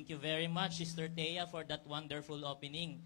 Thank you very much, Sister Thea, for that wonderful opening.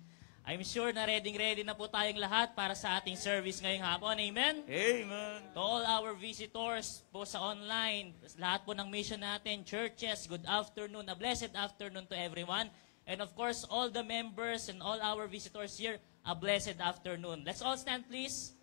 I'm sure na ready-ready na po tayong lahat para sa ating service ngayong hapon. Amen? Amen. To all our visitors po sa online, lahat po ng mission natin, churches, good afternoon, a blessed afternoon to everyone. And of course, all the members and all our visitors here, a blessed afternoon. Let's all stand please.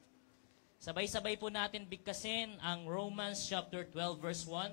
Sabay-sabay po natin bigkasin ang Romans chapter 12 verse 1.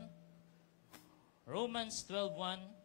Romans 12:1.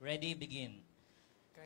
Ready, begin.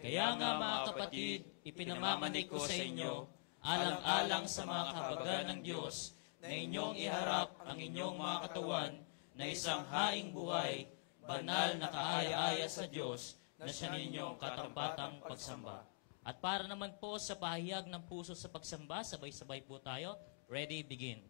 Kaya nga mga kapatid, ipinamamanig ko sa inyo, alang-alang sa mga kabagan ng Diyos, na inyong iharap ang inyong mga katawan na isang haing buhay, banal na kaaya-aya sa Diyos, na siya ninyong katampatang pagsamba. At para naman po sa pahayag ng puso sa pagsamba, sabay-sabay po tayo. Ready, begin.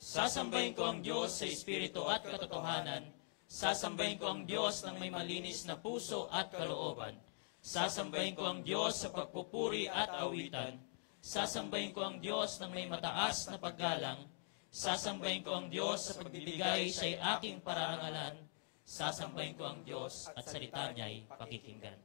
Sasambahin ko ang Diyos sa Espiritu at katotohanan. Sasambahin ko ang Diyos ng may malinis na puso at kalooban. Sasambahin ko ang Diyos sa pagpupuri at awitan. Sasambahin ko ang Diyos ng may mataas na paggalang. Sasambahin ko ang Diyos sa pagbibigay sa aking parangalan. Sasambahin ko ang Diyos at salita niya'y pakikinggan.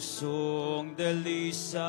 Pusong dalisay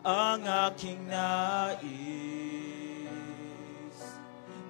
ang aking nais.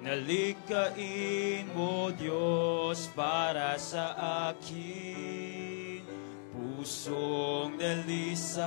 Nalikain mo Diyos para sa akin. Pusong dalisay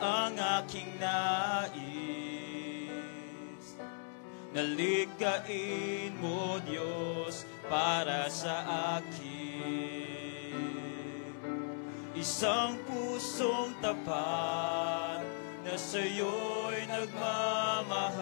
ang aking nais. Nalikain mo Diyos para sa akin Isang pusong tapat na sa'yo'y nagmamahal.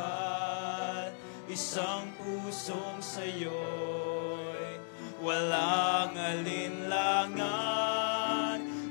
Isang pusong sa'yo'y walang alinlangan.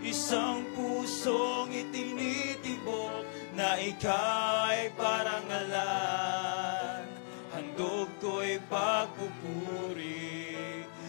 Isang pusong itinitibok na ika'y parangalan. Handog ko'y pagpupuri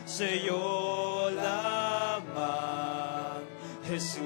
sa'yo Jesus.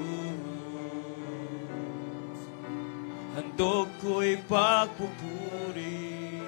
Handog ko'y pagpupuri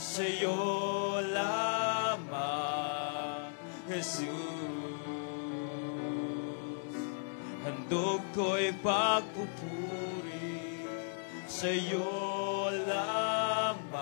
sa'yo lamang, Jesus. Handog ko'y pagpupuri sa'yo lamang,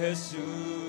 Jesus.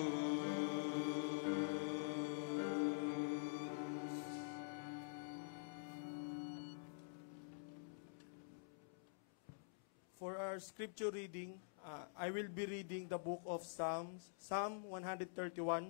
For our scripture reading, uh, I will be reading the book of Psalms, Psalm 131.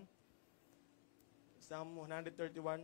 Psalm 131. Um,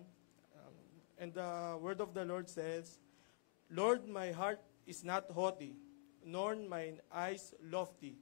and the word of the Lord says, Lord, my heart is not haughty, nor mine eyes lofty.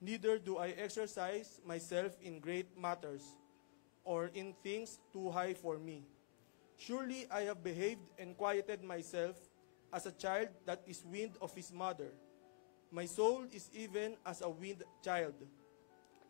Neither do I exercise myself in great matters, or in things too high for me. Surely I have behaved and quieted myself as a child that is weaned of his mother. My soul is even as a weaned child.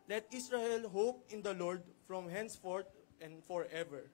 Let Israel hope in the Lord from henceforth and forever.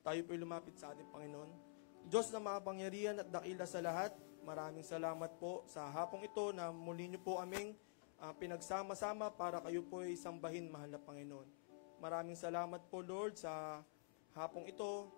Tayo po'y lumapit sa ating Panginoon. Diyos na makapangyarihan at dakila sa lahat, maraming salamat po sa hapong ito na muli niyo po aming ah, pinagsama-sama para kayo po ay sambahin, mahal na Panginoon. Maraming salamat po, Lord, sa hapong ito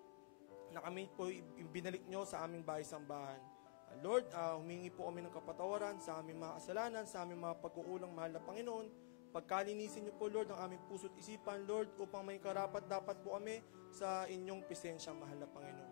na kami po binalik nyo sa aming bahay-sambahan. Uh, Lord, ah, humingi po kami ng kapatawaran sa aming mga kasalanan, sa aming mga pagkukulang mahal na Panginoon. Pagkalinisin niyo po, Lord, ang aming puso't isipan, Lord, upang may karapat dapat po kami sa inyong presensya, mahal na Panginoon.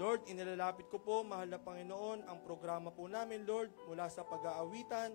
Lord, inilalapit ko po, mahal na Panginoon, ang programa po namin, Lord, mula sa pag-aawitan,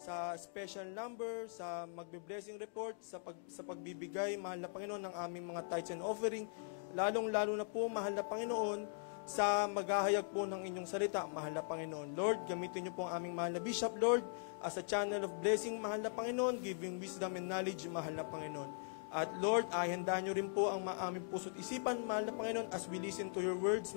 sa special number, sa magbe-blessing report, sa, pag, sa pagbibigay, mahal na Panginoon, ng aming mga tithes and offering, lalong-lalo na po, mahal na Panginoon, sa maghahayag po ng inyong salita, mahal na Panginoon. Lord, gamitin niyo po ang aming mahal na Bishop, Lord, as a channel of blessing, mahal na Panginoon, giving wisdom and knowledge, mahal na Panginoon. At Lord, ay handaan niyo rin po ang aming puso't isipan, mahal na Panginoon, as we listen to your words,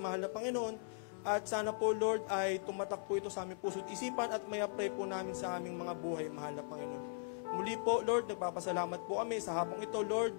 mahal na Panginoon. At sana po, Lord, ay tumatak po ito sa aming puso't isipan at may apply po namin sa aming mga buhay, mahal na Panginoon. Muli po, Lord, nagpapasalamat po kami sa hapong ito, Lord.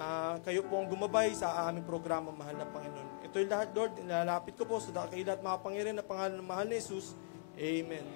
Ah, kayo po ang gumabay sa aming programa, mahal na Panginoon. Ito'y lahat, Lord, nilalapit ko po sa dakila at mga pangyarihan na pangalan ng mahal ni Jesus. Amen.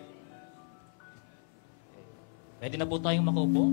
Pwede na po tayong makaupo.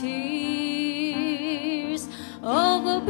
Tears of a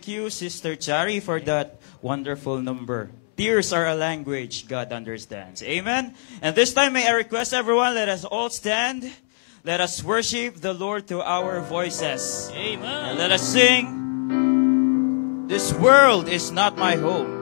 Thank you, Sister Chari, for that wonderful number. Tears are a language God understands. Amen. And this time, may I request everyone, let us all stand. Let us worship the Lord through our voices. And Amen. let us sing, This world is not my home.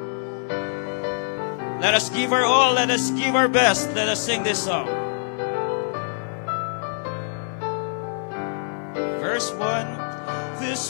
Let us give our all, let us give our best, let us sing this song.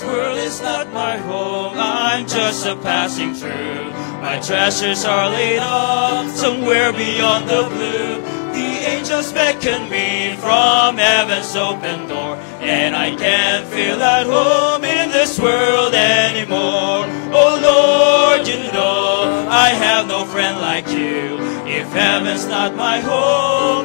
World is not my home, I'm just a passing through. My treasures are laid up somewhere beyond the blue. The angels beckon me from heaven's open door, and I can't feel at home in this world anymore. Oh Lord, you know I have no friend like you. If heaven's not my home,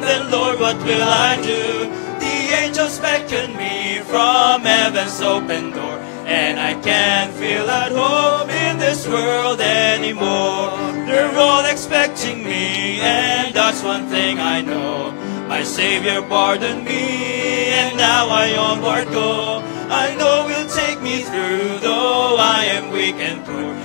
then Lord, what will I do? The angels beckon me from heaven's open door, and I can't feel at home in this world anymore. They're all expecting me, and that's one thing I know. My Savior pardoned me, and now I onward go. I know He'll take me through, though I am weak and poor,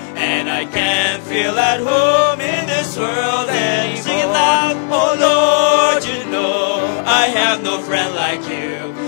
and I can't feel at home in this world anymore. Sing it loud, oh Lord, you know I have no friend like you.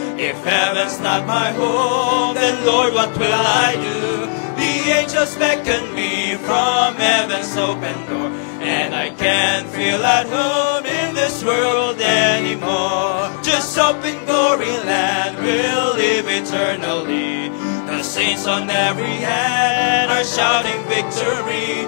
Heaven's not my home, then Lord, what will I do? The angels beckon me from heaven's open door, and I can't feel at home in this world anymore. Just up in glory land, we'll live eternally. The saints on every hand are shouting victory.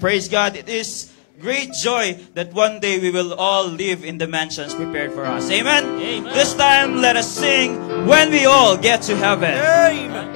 Praise God. It is great joy that one day we will all live in the mansions prepared for us. Amen. Amen. This time, let us sing when we all get to heaven. Amen.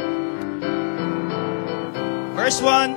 Verse 1.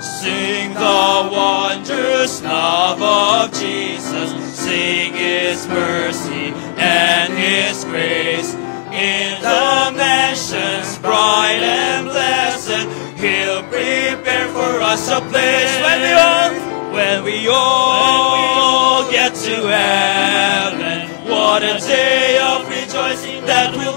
Sing the wondrous love of Jesus. Sing His mercy and His grace. In the mansions bright and blessed, He'll prepare for us a place when we all, when we all get to heaven. What a day of rejoicing that will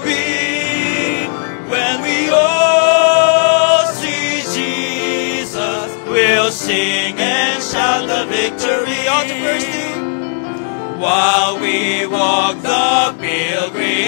be when we all see Jesus. We'll sing and shout the victory on the first day. While we walk the pilgrim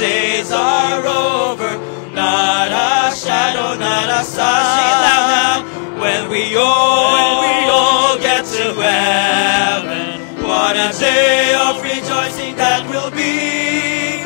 days are over, not a shadow, not a sign. Sing it loud. When we all, when we all get to heaven, what a day of rejoicing that will be.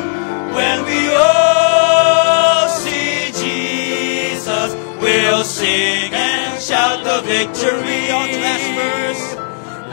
When we all see Jesus, we'll sing and shout the victory on the last verse.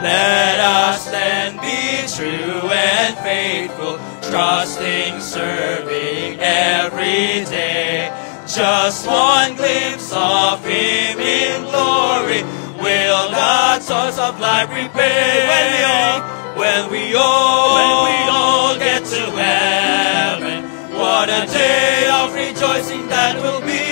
Let us then be true and faithful, trusting, serving every day. Just one glimpse of Him in glory will the source of life repay. When we all, when we all, when we all get to heaven, what a day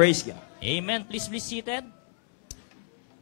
Praise God. Amen. Please be seated.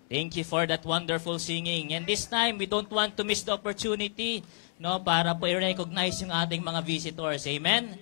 Thank you for that wonderful singing. And this time, we don't want to miss the opportunity no, para po i-recognize yung ating mga visitors. Amen?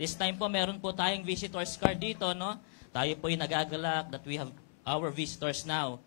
This time po, meron po tayong visitors card dito. No? Tayo po ay nagagalak that we have our visitors now.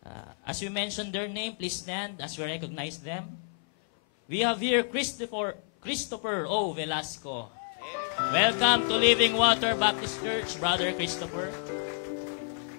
Uh, as we mentioned their name, please stand as we recognize them. We have here Christopher, Christopher O. Velasco. Welcome to Living Water Baptist Church, Brother Christopher.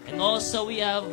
And also we have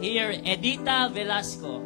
here Edita Velasco.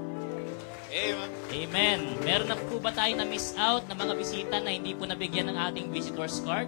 Amen. Amen. Meron na po ba tayo na miss out na mga bisita na hindi po nabigyan ng ating visitor's card?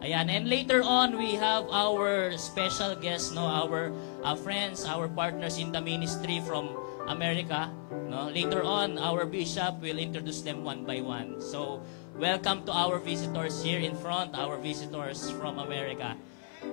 Ayan. And later on, we have our special guests, no, our uh, friends, our partners in the ministry from America. No? Later on, our bishop will introduce them one by one. So, welcome to our visitors here in front, our visitors from America.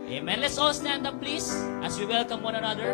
Amen. Let's all stand up, please, as we welcome one another.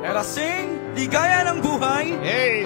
Let us sing, ligaya ng buhay. Amen.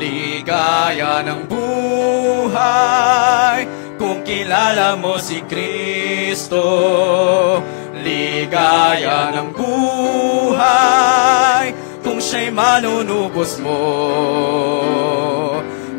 Ligaya ng buhay kung kilala mo si Kristo. Ligaya ng buhay kung siya'y manunubos mo.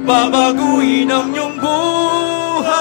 Babaguhin ang iyong buhay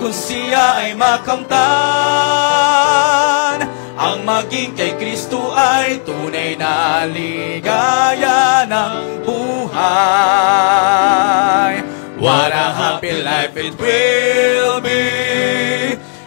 kung siya ay makamtan. Ang maging kay Kristo ay tunay na ligaya ng buhay. What a happy life it will be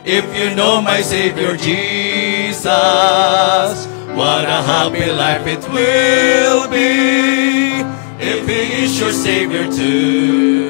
if you know my Savior Jesus. What a happy life it will be is your Savior too.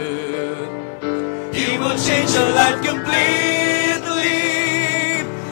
He will change your life completely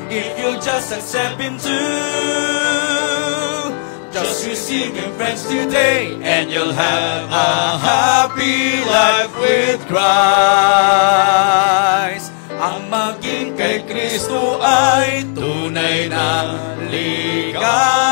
if you just accept Him too. Just receive Him, friends, today, and you'll have a happy life with Christ. Ang maging kay Kristo ay tunay na ligaya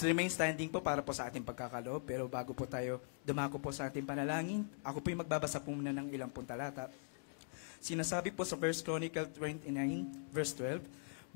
Please remain standing po para po sa ating pagkakaloob. Pero bago po tayo dumako po sa ating panalangin, ako po yung magbabasa po muna ng ilang pong talata. Sinasabi po sa First Chronicle 29, verse 12,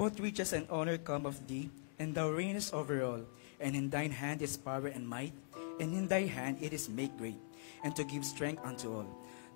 Both riches and honor come of thee, and thou reignest over all. And in thine hand is power and might, and in thy hand it is make great, and to give strength unto all.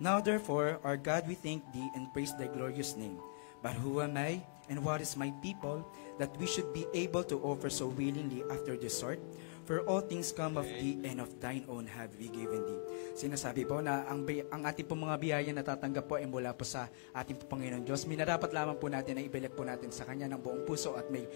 Now therefore, our God, we thank thee and praise thy glorious name. But who am I and what is my people, that we should be able to offer so willingly after this sort? For all things come of thee, and of thine own have we given thee. Sinasabi po na ang, ang ating po mga biyaya na tatanggap po ay mula po sa ating Panginoon Diyos. Minarapat lamang po natin na ibilag po natin sa Kanya ng buong puso at may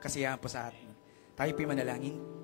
kasiyahan po sa atin. Tayo po manalangin.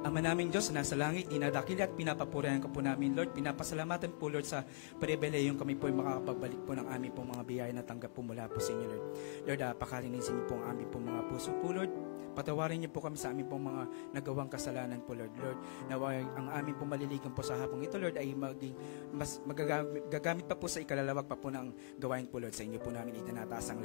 Ama naming Diyos, nasa langit, dinadakil at pinapapurihan ka po namin, Lord. Pinapasalamatan po, Lord, sa pribilehiyong kami po ay makakapagbalik po ng aming po mga biyaya na tanggap po mula po sa inyo, Lord. Lord, uh, pakalinisin niyo po ang aming po mga puso po, Lord. Patawarin niyo po kami sa aming po mga nagawang kasalanan po, Lord. Lord, naway ang aming po maliligan po sa hapong ito, Lord, ay maging mas magagamit gagamit pa po sa ikalalawag pa po ng gawain po, Lord. Sa inyo po namin itinataas ang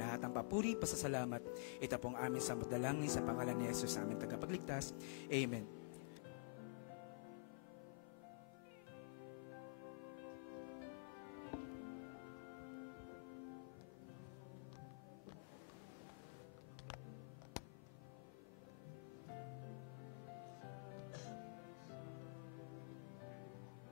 lahat ng papuri, pasasalamat. Ito pong amin sa madalangin sa pangalan ni Jesus, aming tagapagligtas. Amen.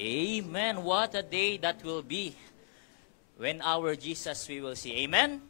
Amen. What a day that will be when our Jesus we will see. Amen?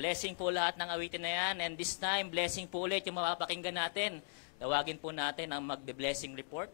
Blessing po lahat ng awitin na yan. And this time, blessing po ulit yung mapapakinggan natin. Tawagin po natin ang magbe-blessing report.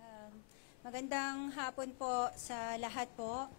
Um, Magandang hapon po sa lahat po.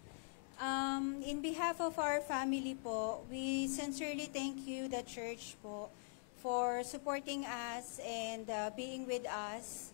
In behalf of our family po, we sincerely thank you, the church po, for supporting us and uh, being with us.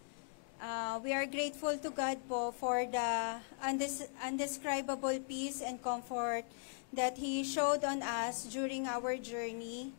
Uh, we are grateful to God po for the undes- undescribable peace and comfort that He showed on us during our journey.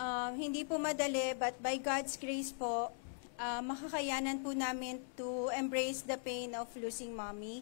Um, hindi po madali, but by God's grace po, uh, makakayanan po namin to embrace the pain of losing mommy.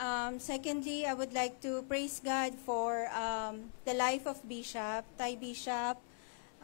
Um, secondly, I would like to praise God for um, the life of Bishop, Thai Bishop.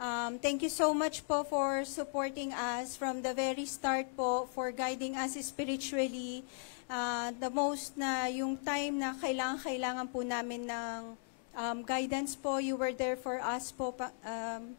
Um, thank you so much po for supporting us from the very start po, for guiding us spiritually. Uh, the most na yung time na kailangan-kailangan po namin ng um, guidance po, you were there for us po. Pa, um,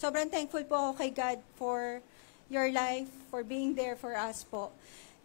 sobrang thankful po ako kay God for your life, for being there for us po.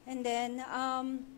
And then, um,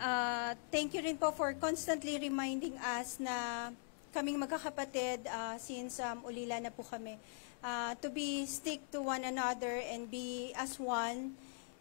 uh, thank you rin po for constantly reminding us na kaming magkakapatid, uh, since um, ulila na po kami, uh, to be stick to one another and be as one.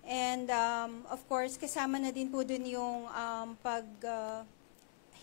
And um, of course, kasama na din po dun yung um, pag uh,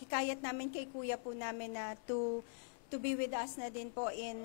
hikayat namin kay kuya po namin na to to be with us na din po in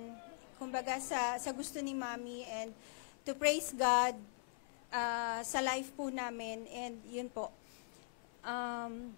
kumbaga sa sa gusto ni Mami and to praise God uh, sa life po namin and yun po. Um,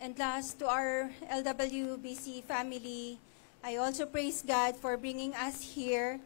and last, to our LWBC family, I also praise God for bringing us here.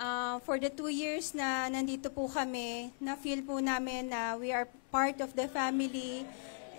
Uh, for the two years na nandito po kami, na-feel po namin na we are part of the family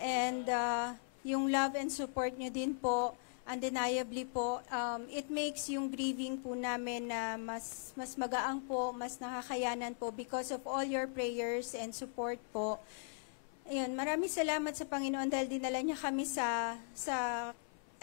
and uh, yung love and support nyo din po, undeniably po, um, it makes yung grieving po namin na mas, mas magaang po, mas nakakayanan po because of all your prayers and support po. Ayun, maraming salamat sa Panginoon dahil dinala niya kami sa sa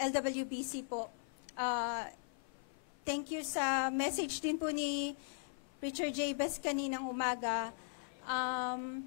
LWBC po. Ah, thank you sa message din po ni Richard J. Best kaninang umaga. Um,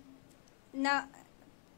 na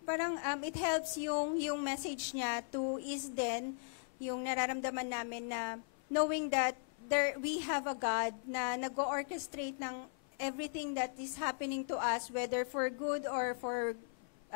parang um, it helps yung yung message niya to ease din yung nararamdaman namin na knowing that there we have a God na nag-orchestrate ng everything that is happening to us whether for good or for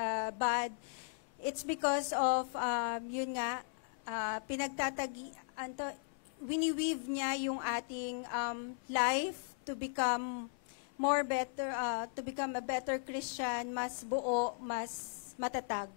uh, bad, it's because of, um, yun nga, uh, pinagtatagi, anto, wini-weave niya yung ating um, life to become more better, uh, to become a better Christian, mas buo, mas matatag.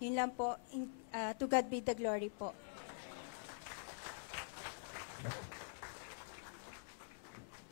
Yun lang po. In, uh, to God be the glory po.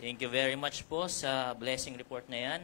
Thank you very much po sa blessing report na yan.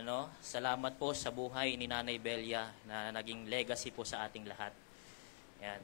Ano, salamat po sa buhay ni Nanay Belia na naging legacy po sa ating lahat. Yan.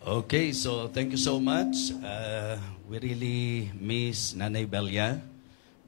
Okay, so thank you so much. Uh, we really miss Nanay Belia,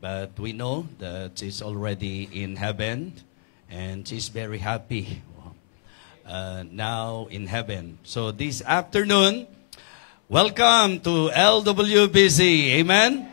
but we know that she's already in heaven and she's very happy uh, now in heaven. So this afternoon, welcome to LWBC. Amen.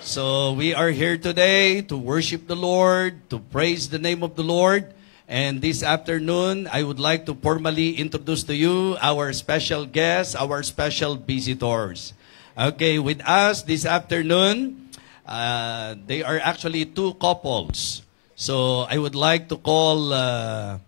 So we are here today to worship the Lord, to praise the name of the Lord. And this afternoon, I would like to formally introduce to you our special guests, our special visitors. Okay, with us this afternoon, uh, they are actually two couples. So I would like to call uh,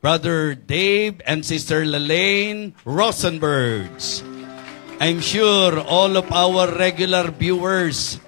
Brother Dave and Sister Lelaine Rosenbergs. I'm sure all of our regular viewers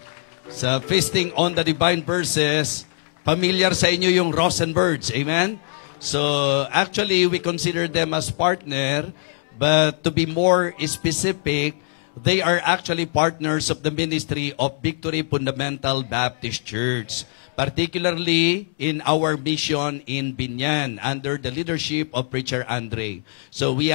sa Feasting on the Divine Verses, familiar sa inyo yung Rosenbergs. Amen? So, actually, we consider them as partner, but to be more specific, they are actually partners of the ministry of Victory Fundamental Baptist Church, particularly in our mission in Binyan under the leadership of Preacher Andre. So, we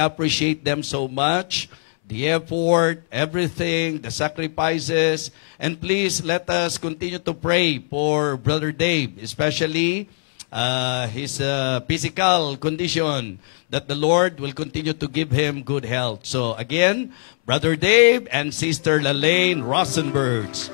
appreciate them so much the effort, everything, the sacrifices. And please let us continue to pray for Brother Dave, especially uh, his uh, physical condition that the Lord will continue to give him good health. So again, Brother Dave and Sister Lalaine Rosenbergs.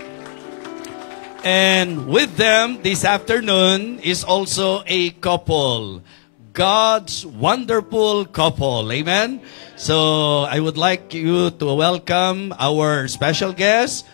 And with them this afternoon is also a couple. God's wonderful couple. Amen. So I would like you to welcome our special guest,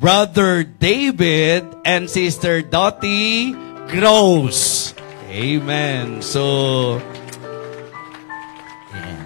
Brother David and Sister Dottie Gross. Amen. So, yeah.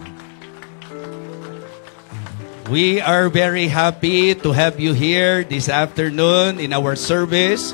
We are very happy to have you here this afternoon in our service.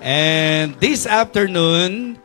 And this afternoon,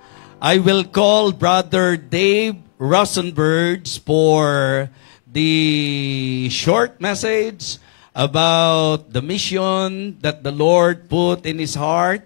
I will call Brother Dave Rosenbergs for the short message about the mission that the Lord put in his heart.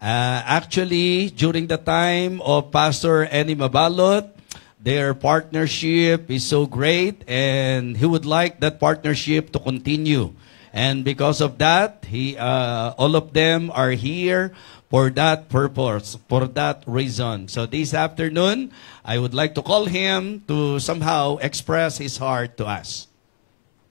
Uh, actually, during the time of Pastor Annie Mabalot, their partnership is so great, and he would like that partnership to continue. And because of that, he, uh, all of them are here for that purpose, for that reason. So this afternoon, I would like to call him to somehow express his heart to us.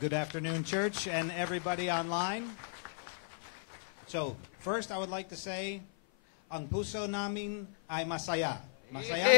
Good afternoon, church, and everybody online. So, first, I would like to say, ang puso namin ay masaya. Masaya,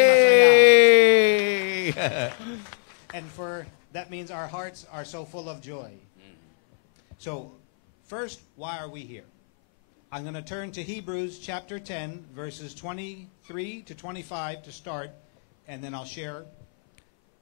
masaya. And for that means our hearts are so full of joy. Mm. So, first, why are we here? I'm going to turn to Hebrews chapter 10, verses 23 to 25 to start, and then I'll share.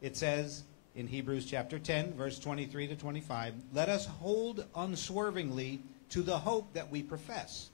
It says in Hebrews chapter 10, verse 23 to 25, Let us hold unswervingly to the hope that we profess.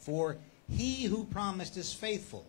For he who promised is faithful.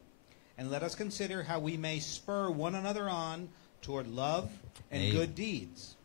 And let us consider how we may spur one another on toward love and Amen. good deeds.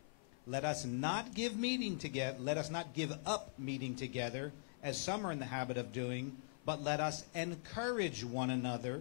Let us not give meeting together, let us not give up meeting together, as some are in the habit of doing, but let us encourage one another,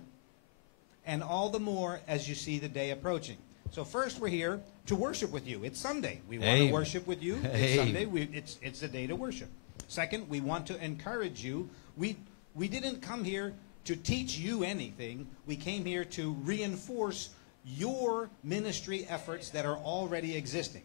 and all the more as you see the day approaching. So first we're here to worship with you. It's Sunday. We want Amen. to worship with you. It's Amen. Sunday. We, it's it's the day to worship. Second, we want to encourage you. We we didn't come here to teach you anything. We came here to reinforce your ministry efforts that are already existing.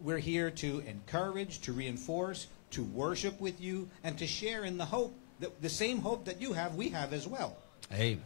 We're here to encourage, to reinforce, to worship with you, and to share in the hope, that, the same hope that you have, we have as well. Amen.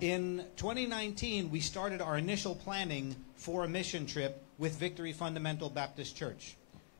In 2019, we started our initial planning for a mission trip with Victory Fundamental Baptist Church.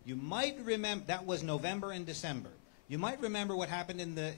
You might remember that was November and December. You might remember what happened in the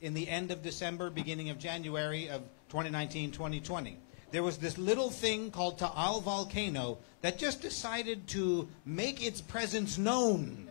in the end of December, beginning of January of 2019, 2020. There was this little thing called Taal volcano that just decided to make its presence known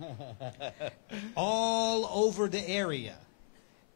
all over the area.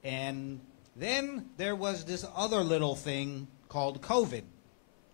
And then there was this other little thing called COVID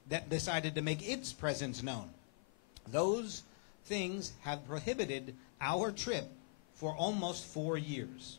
that decided to make its presence known. Those things have prohibited our trip for almost four years.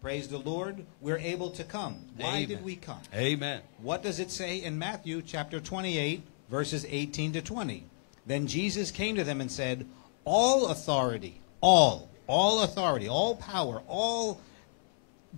Praise the Lord, we're able to come. Why Amen. did we come? Amen. What does it say in Matthew chapter 28, verses 18 to 20? Then Jesus came to them and said, All authority, all, all authority, all power, all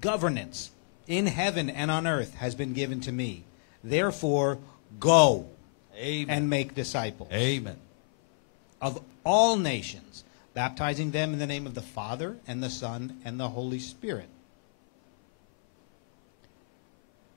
governance in heaven and on earth has been given to me. Therefore, go Amen. and make disciples Amen. of all nations, baptizing them in the name of the Father and the Son and the Holy Spirit,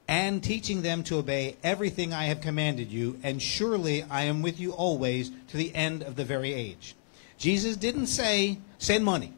and teaching them to obey everything I have commanded you, and surely I am with you always to the end of the very age. Jesus didn't say, send money.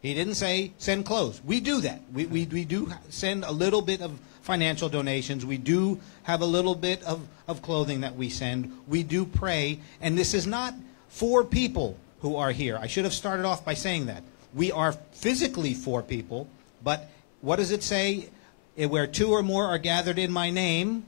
He didn't say, send clothes. We do that. We, we, we do send a little bit of financial donations. We do have a little bit of, of clothing that we send. We do pray. And this is not for people who are here. I should have started off by saying that. We are physically for people, but what does it say? Eh, Where two or more are gathered in my name,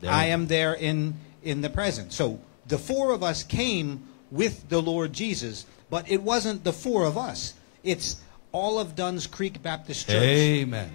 There. I am there in, in the present. So the four of us came with the Lord Jesus, but it wasn't the four of us. It's all of Dunn's Creek Baptist Church. Amen.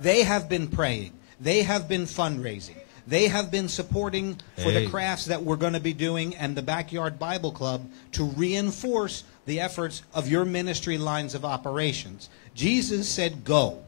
They have been praying. They have been fundraising. They have been supporting for the crafts that we're going to be doing and the Backyard Bible Club to reinforce the efforts of your ministry lines of operations. Jesus said, Go.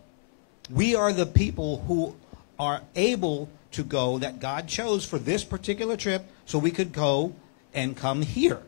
We are the people who are able to go that God chose for this particular trip so we could go and come here.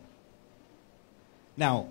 Now,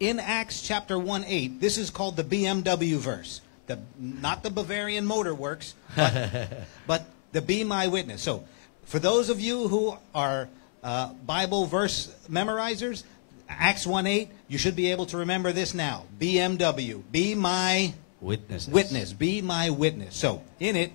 in Acts chapter 1 8, this is called the BMW verse. The, not the Bavarian Motor Works, but, but the Be My Witness. So, for those of you who are uh, Bible verse memorizers, Acts 1 8, you should be able to remember this now. BMW, be my Witnesses. witness, be my witness. So, in it,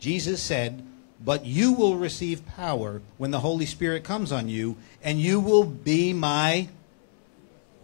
Jesus said, But you will receive power when the Holy Spirit comes on you, and you will be my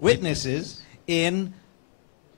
witnesses in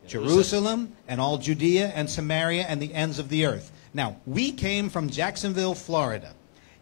Jerusalem and all Judea and Samaria and the ends of the earth. Now, we came from Jacksonville, Florida.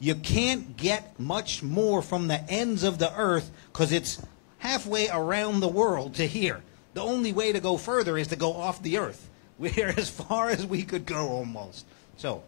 You can't get much more from the ends of the earth because it's halfway around the world to here. The only way to go further is to go off the earth. We're as far as we could go almost. So,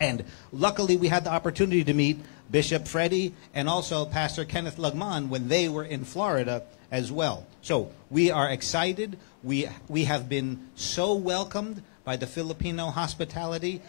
and luckily, we had the opportunity to meet Bishop Freddie and also Pastor Kenneth Lagman when they were in Florida as well. So we are excited. We, we have been so welcomed by the Filipino hospitality.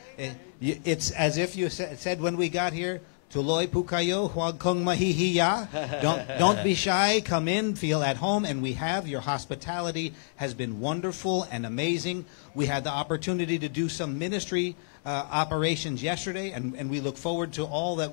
It's as if you sa- said when we got here, Tuloy po kayo, huwag kong mahihiya. Don't, don't be shy, come in, feel at home, and we have. Your hospitality has been wonderful and amazing. We had the opportunity to do some ministry uh, operations yesterday, and, and we look forward to all that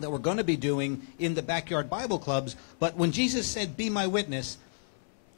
that we're going to be doing in the backyard Bible clubs. But when Jesus said, Be my witness,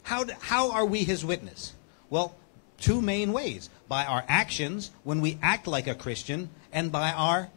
how, how are we his witness? Well, two main ways by our actions, when we act like a Christian, and by our,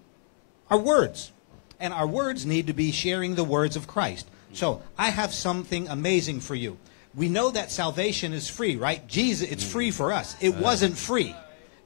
our words. And our words need to be sharing the words of Christ. So I have something amazing for you. We know that salvation is free, right? Jesus, it's free for us. It wasn't free.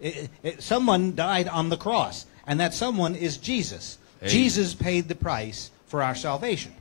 It- it- someone died on the cross, and that someone is Jesus. Jesus paid the price for our salvation.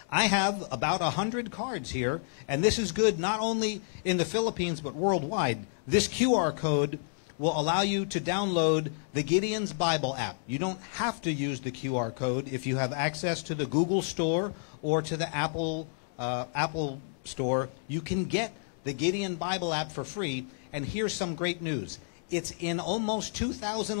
I have about a hundred cards here, and this is good not only in the Philippines but worldwide. This QR code will allow you to download the Gideon's Bible app. You don't have to use the QR code if you have access to the Google Store or to the Apple uh, Apple Store. You can get the Gideon Bible app for free. And here's some great news: it's in almost 2,000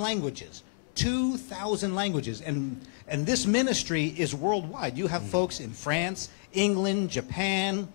languages. 2,000 languages. And, and this ministry is worldwide. You have mm. folks in France, England, Japan,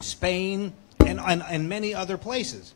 Spain, and, and, and many other places.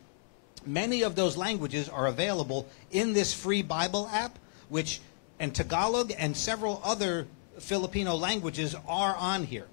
Many of those languages are available in this free Bible app, which, and Tagalog and several other Filipino languages are on here.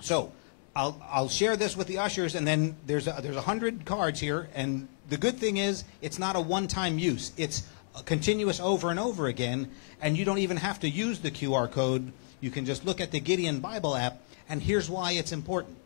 So I'll, I'll share this with the ushers, and then there's a, there's a hundred cards here. And the good thing is, it's not a one-time use. It's continuous over and over again, and you don't even have to use the QR code. You can just look at the Gideon Bible app, and here's why it's important.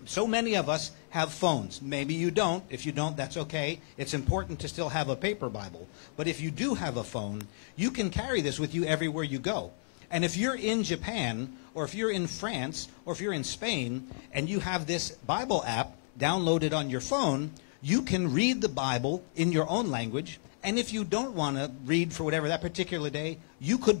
So many of us have phones. Maybe you don't. If you don't, that's okay. It's important to still have a paper Bible. But if you do have a phone, you can carry this with you everywhere you go. And if you're in Japan, or if you're in France, or if you're in Spain, and you have this Bible app downloaded on your phone, you can read the Bible in your own language. And if you don't want to read for whatever that particular day, you could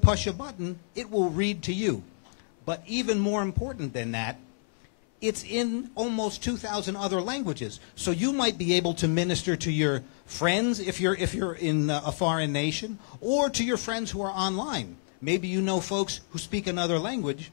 push a button, it will read to you. But even more important than that, it's in almost 2,000 other languages. So you might be able to minister to your friends if you're, if you're in a foreign nation, or to your friends who are online. Maybe you know folks who speak another language,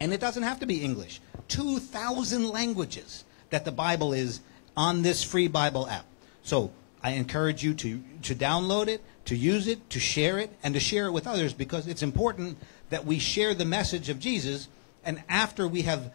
and it doesn't have to be English. 2,000 languages that the Bible is on this free Bible app. So I encourage you to, to download it, to use it, to share it, and to share it with others because it's important that we share the message of Jesus. And after we have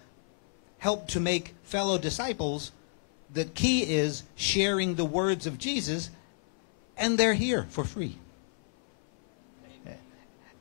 helped to make fellow disciples, the key is sharing the words of Jesus, and they're here for free.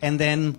And then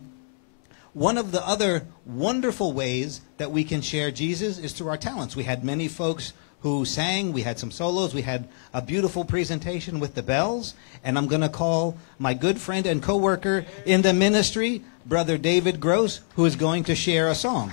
one of the other wonderful ways that we can share Jesus is through our talents. We had many folks who sang, we had some solos, we had a beautiful presentation with the bells, and I'm going to call my good friend and coworker in the ministry, Brother David Gross, who is going to share a song.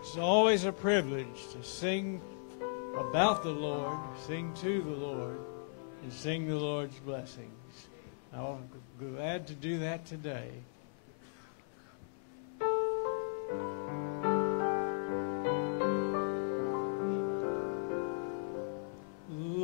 It's always a privilege to sing about the Lord, sing to the Lord, and sing the Lord's blessings. I'm glad to do that today.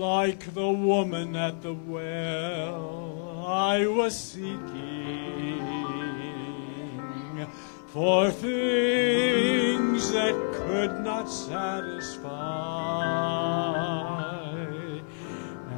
Like the woman at the well, I was seeking for things that could not satisfy.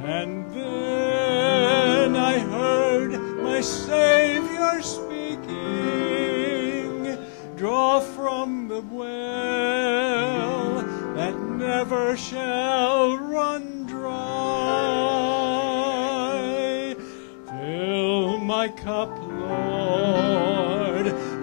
And then I heard my Savior speaking, Draw from the well that never shall run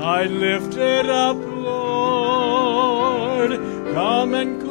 I lift it up, Lord. Come and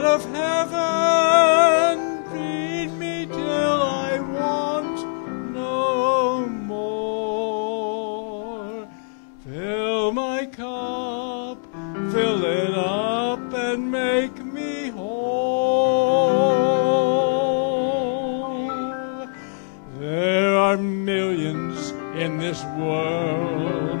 this world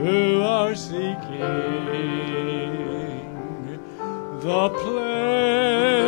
who are seeking the pleasure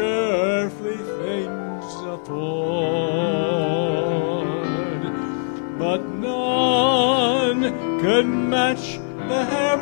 earthly things afford, but none could match the heavenly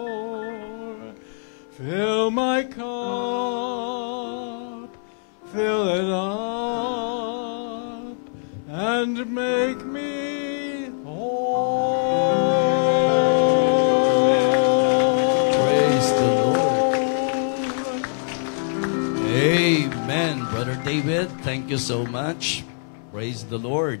the Lord.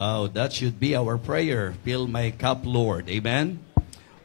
Oh, that should be our prayer. Fill my cup, Lord. Amen.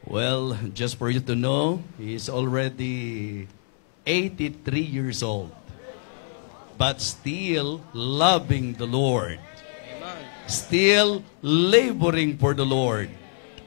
Well, just for you to know, he is already 83 years old, but still loving the Lord, still laboring for the Lord,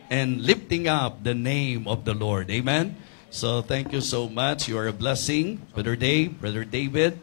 and lifting up the name of the Lord. Amen. So thank you so much. You are a blessing, Brother Dave, Brother David.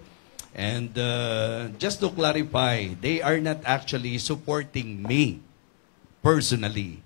And uh, just to clarify, they are not actually supporting me personally.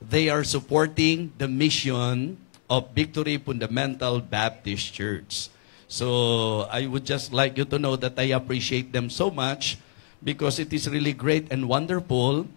They are supporting the mission of Victory Fundamental Baptist Church. So I would just like you to know that I appreciate them so much because it is really great and wonderful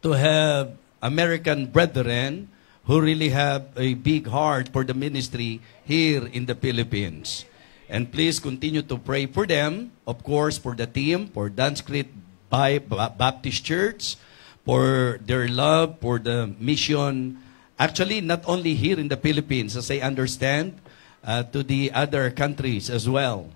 to have American brethren who really have a big heart for the ministry here in the Philippines. And please continue to pray for them, of course, for the team, for Ba- Baptist Church, for their love for the mission. Actually, not only here in the Philippines, as I understand, uh, to the other countries as well.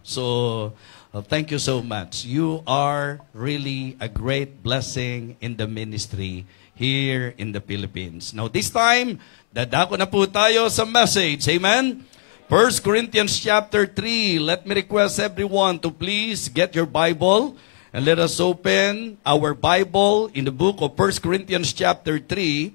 So, uh, thank you so much. You are really a great blessing in the ministry here in the Philippines. Now, this time, Dadako na po tayo sa message. Amen? 1 Corinthians chapter 3. Let me request everyone to please get your Bible and let us open our Bible in the book of 1 Corinthians chapter 3.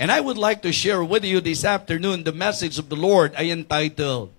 And I would like to share with you this afternoon the message of the Lord I entitled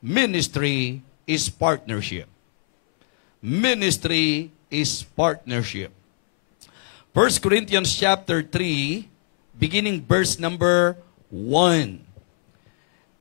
Ministry is Partnership. Ministry is Partnership. 1 Corinthians chapter 3, beginning verse number 1.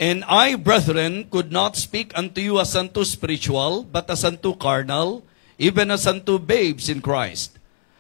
And I, brethren, could not speak unto you as unto spiritual, but as unto carnal, even as unto babes in Christ.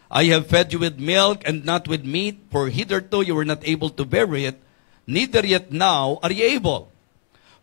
I have fed you with milk and not with meat, for hitherto you were not able to bear it, neither yet now are ye able.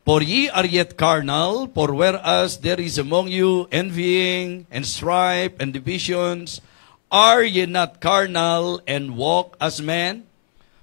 For ye are yet carnal, for whereas there is among you envying and strife and divisions, are ye not carnal and walk as men?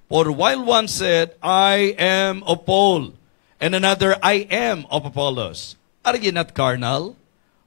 For while one said, I am of Paul, and another, I am of Apollos, are ye not carnal?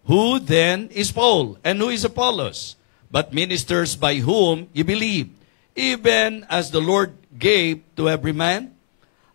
Who then is Paul, and who is Apollos? But ministers by whom ye believe, even as the Lord gave to every man?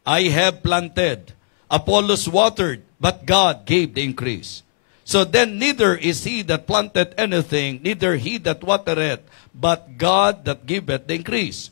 I have planted, Apollos watered, but God gave the increase. So then neither is he that planted anything, neither he that watereth, but God that giveth the increase.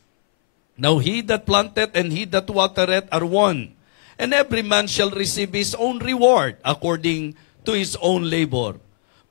Now he that planteth and he that watereth are one, and every man shall receive his own reward according to his own labor.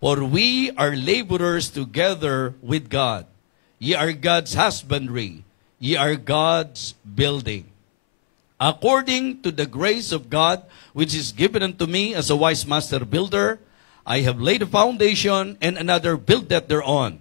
For we are laborers together with God. Ye are God's husbandry, ye are God's building. According to the grace of God, which is given unto me as a wise master builder, I have laid a foundation, and another buildeth thereon.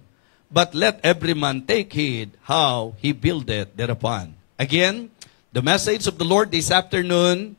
But let every man take heed how he buildeth thereupon. Again, the message of the Lord this afternoon,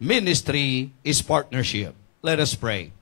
ministry is partnership. Let us pray.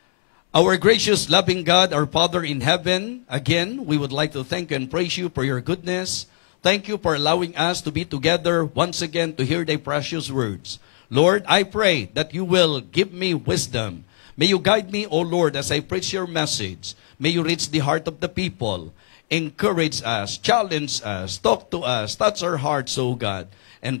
Our gracious, loving God, our Father in heaven, again, we would like to thank and praise you for your goodness. Thank you for allowing us to be together once again to hear thy precious words. Lord, I pray that you will give me wisdom. May you guide me, O Lord, as I preach your message. May you reach the heart of the people. Encourage us, challenge us, talk to us, touch our hearts, O God, and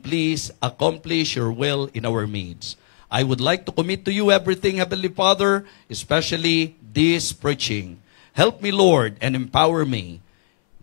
please accomplish your will in our midst. I would like to commit to you everything, Heavenly Father, especially this preaching. Help me, Lord, and empower me.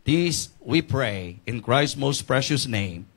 This we pray in Christ's most precious name.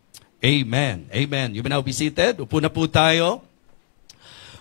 Amen. Amen. You may now be seated. Upo na po tayo.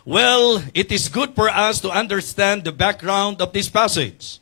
Well, it is good for us to understand the background of this passage.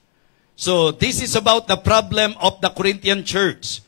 So, this is about the problem of the Corinthian church.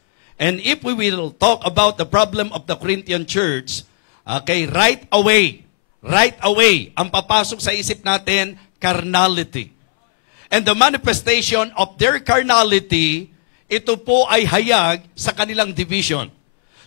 And if we will talk about the problem of the Corinthian church, okay, right away, right away, ang papasok sa isip natin, carnality. And the manifestation of their carnality, ito po ay hayag sa kanilang division.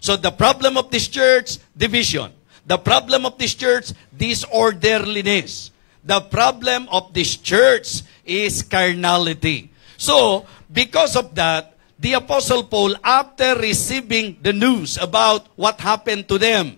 So the problem of this church, division. The problem of this church, disorderliness. The problem of this church is carnality. So, because of that, the Apostle Paul, after receiving the news about what happened to them,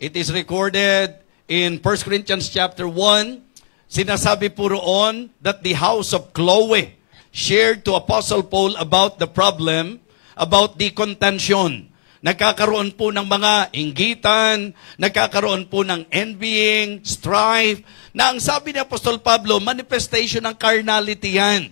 it is recorded in 1 Corinthians chapter 1, sinasabi po roon that the house of Chloe shared to Apostle Paul about the problem, about the contention. Nagkakaroon po ng mga inggitan, nagkakaroon po ng envying, strife, na ang sabi ni Apostol Pablo, manifestation ng carnality yan.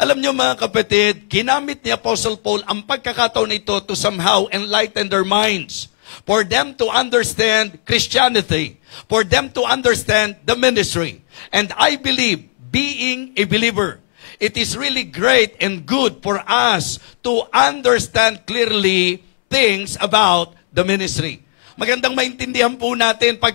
Alam niyo mga kapatid, ginamit ni Apostle Paul ang pagkakataon nito to somehow enlighten their minds. For them to understand Christianity. For them to understand the ministry. And I believe, being a believer, it is really great and good for us to understand clearly things about the ministry. Magandang maintindihan po natin pag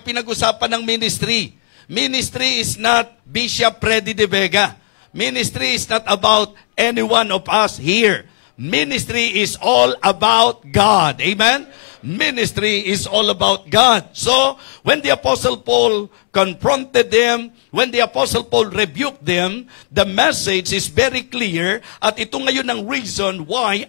pinag-usapan ng ministry. Ministry is not Bishop Freddy de Vega. Ministry is not about any one of us here. Ministry is all about God. Amen? Ministry is all about God. So, when the Apostle Paul confronted them, when the Apostle Paul rebuked them, the message is very clear at ito ngayon ang reason why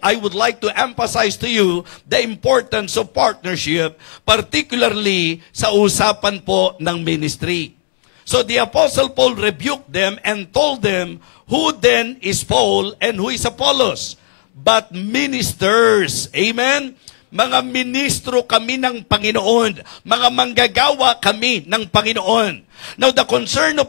I would like to emphasize to you the importance of partnership, particularly sa usapan po ng ministry. So the Apostle Paul rebuked them and told them, Who then is Paul and who is Apollos? But ministers. Amen? Mga ministro kami ng Panginoon. Mga manggagawa kami ng Panginoon. Now, the concern of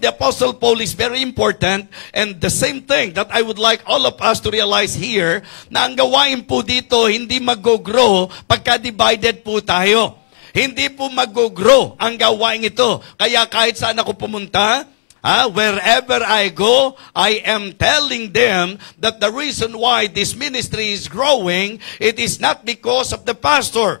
the Apostle Paul is very important and the same thing that I would like all of us to realize here na ang gawain po dito hindi mag-grow pagka divided po tayo. Hindi po mag-grow ang gawain ito. Kaya kahit saan ako pumunta, Ah, wherever I go, I am telling them that the reason why this ministry is growing, it is not because of the pastor.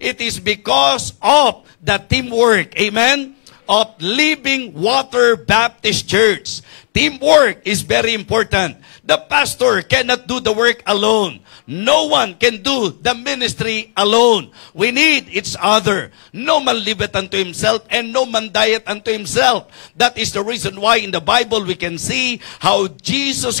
It is because of the teamwork. Amen? Of Living Water Baptist Church. Teamwork is very important. The pastor cannot do the work alone. No one can do the ministry alone. We need each other. No man liveth unto himself, and no man dieth unto himself. That is the reason why in the Bible we can see how Jesus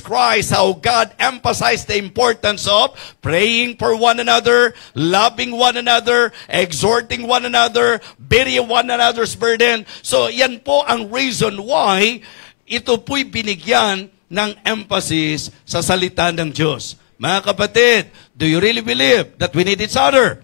Christ, how God emphasized the importance of praying for one another, loving one another, exhorting one another, bearing one another's burden. So yan po ang reason why ito po'y binigyan ng emphasis sa salita ng Diyos. Mga kapatid, do you really believe that we need each other?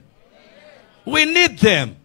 We need them.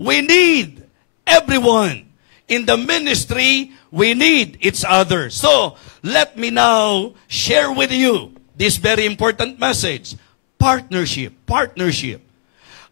We need everyone. In the ministry, we need each other. So, let me now share with you this very important message. Partnership. Partnership.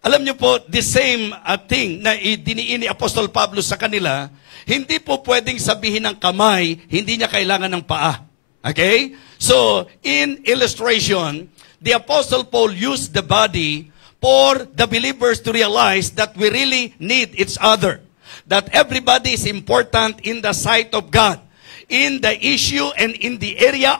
Alam niyo po, the same uh, thing na diniin ni Apostol Pablo sa kanila, hindi po pwedeng sabihin ng kamay, hindi niya kailangan ng paa. Okay? So, in illustration, the Apostle Paul used the body for the believers to realize that we really need each other. That everybody is important in the sight of God. In the issue and in the area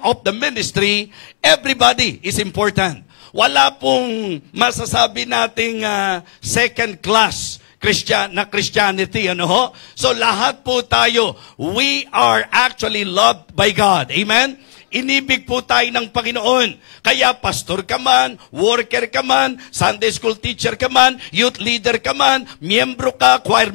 of the ministry, everybody is important. Wala pong masasabi nating uh, second class Christian, na Christianity, ano ho? So lahat po tayo, we are actually loved by God. Amen? Inibig po tayo ng Panginoon. Kaya pastor ka man, worker ka man, Sunday school teacher ka man, youth leader ka man, miyembro ka, choir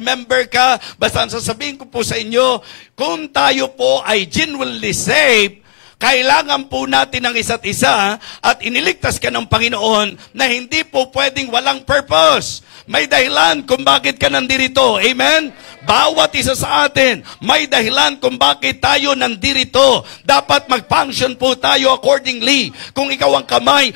member ka, basta sasabihin ko po sa inyo, kung tayo po ay genuinely saved, kailangan po natin ang isa't isa at iniligtas ka ng Panginoon na hindi po pwedeng walang purpose. May dahilan kung bakit ka nandito. Amen? Bawat isa sa atin, may dahilan kung bakit tayo nandito. Dapat mag-function po tayo accordingly. Kung ikaw ang kamay,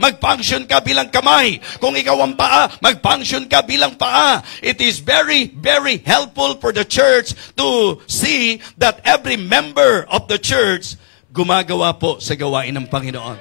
mag-function ka bilang kamay. Kung ikaw ang paa, mag-function ka bilang paa. It is very, very helpful for the church to see that every member of the church gumagawa po sa gawain ng Panginoon.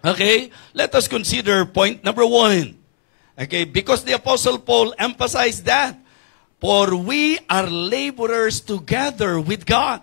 Okay? Let us consider point number one. Okay? Because the Apostle Paul emphasized that. For we are laborers together with God.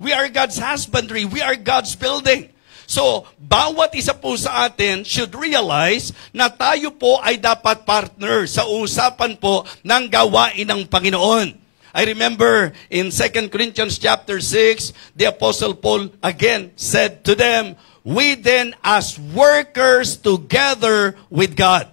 We are God's husbandry. We are God's building. So, bawat isa po sa atin should realize na tayo po ay dapat partner sa usapan po ng gawain ng Panginoon. I remember in 2 Corinthians chapter 6, the Apostle Paul again said to them, We then as workers together with God.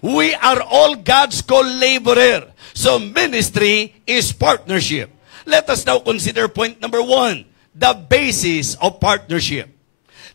We are all God's co-laborer. So ministry is partnership. Let us now consider point number one, the basis of partnership.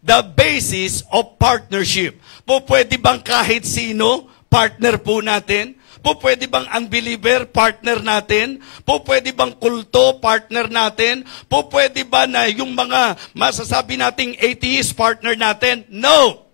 The basis of partnership. Po pwede bang kahit sino, partner po natin? Po pwede bang unbeliever, partner natin? Po pwede bang kulto, partner natin? Po pwede ba na yung mga masasabi nating atheist, partner natin? No!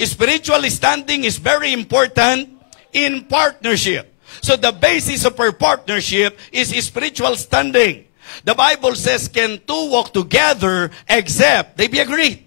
Spiritual standing is very important in partnership. So the basis of our partnership is spiritual standing. The Bible says, can two walk together except they be agreed?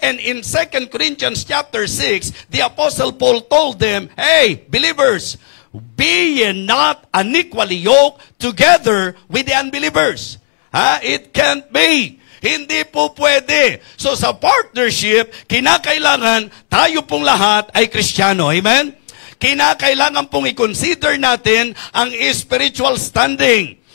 And in 2 Corinthians chapter 6, the Apostle Paul told them, Hey, believers, be ye not unequally yoked together with the unbelievers. Ha? It can't be. Hindi po pwede. So sa partnership, kinakailangan tayo pong lahat ay Kristiyano. Amen? Kinakailangan pong i-consider natin ang spiritual standing.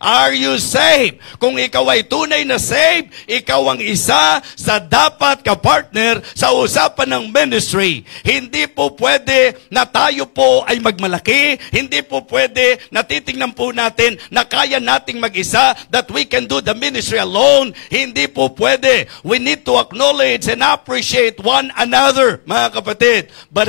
Are you saved? Kung ikaw ay tunay na saved, ikaw ang isa sa dapat ka-partner sa usapan ng ministry. Hindi po pwede na tayo po ay magmalaki. Hindi po pwede na titingnan po natin na kaya nating mag-isa that we can do the ministry alone. Hindi po pwede. We need to acknowledge and appreciate one another, mga kapatid. But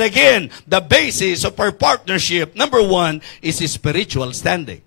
again, the basis of our partnership, number one, is spiritual standing.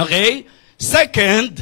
Okay? Second,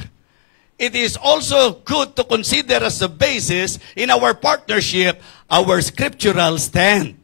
it is also good to consider as a basis in our partnership our scriptural stand.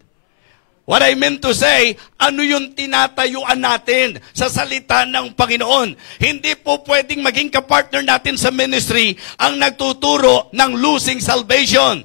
What I meant to say, ano yung tinatayuan natin sa salita ng Panginoon? Hindi po pwedeng maging kapartner natin sa ministry ang nagtuturo ng losing salvation.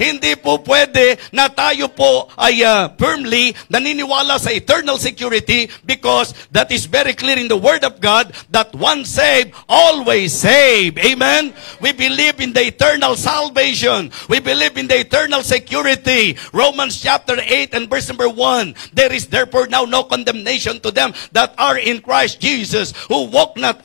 Hindi po pwede na tayo po ay uh, firmly naniniwala sa eternal security because that is very clear in the Word of God that once saved, always saved. Amen? We believe in the eternal salvation. We believe in the eternal security. Romans chapter 8 and verse number 1. There is therefore now no condemnation to them that are in Christ Jesus who walk not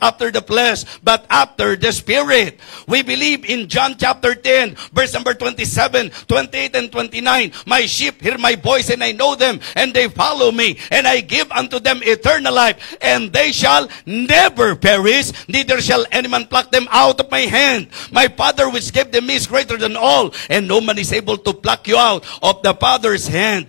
after the flesh but after the Spirit. We believe in John chapter 10 verse number 27 28 and 29. My sheep hear my voice and I know them and they follow me and I give unto them eternal life and they shall never perish neither shall any man pluck them out of my hand. My Father which gave them is greater than all and no man is able to pluck you out of the Father's hand.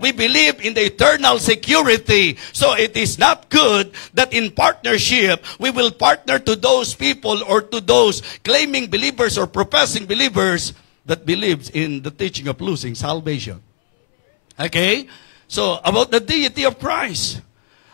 We believe in the eternal security. So it is not good that in partnership we will partner to those people or to those claiming believers or professing believers that believes in the teaching of losing salvation. Okay? So, about the deity of Christ,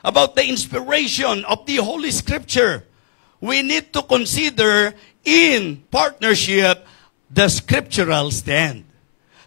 about the inspiration of the Holy Scripture, we need to consider in partnership the scriptural stand.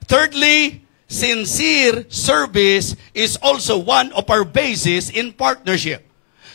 Thirdly, sincere service is also one of our bases in partnership.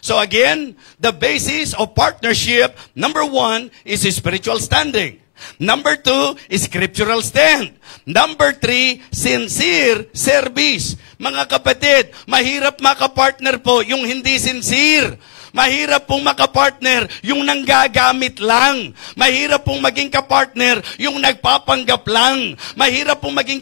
So again, the basis of partnership, number one, is spiritual standing. Number two, scriptural stand. Number three, sincere service. Mga kapatid, mahirap makapartner po yung hindi sincere. Mahirap pong makapartner yung nanggagamit lang. Mahirap pong maging kapartner yung nagpapanggap lang. Mahirap pong maging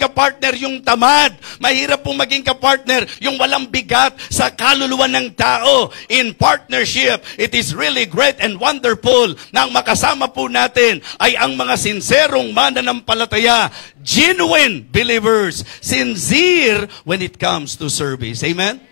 kapartner yung tamad. Mahirap pong maging kapartner yung walang bigat sa kaluluwa ng tao. In partnership, it is really great and wonderful na ang makasama po natin ay ang mga sinserong mananampalataya, genuine believers, sincere when it comes to service. Amen?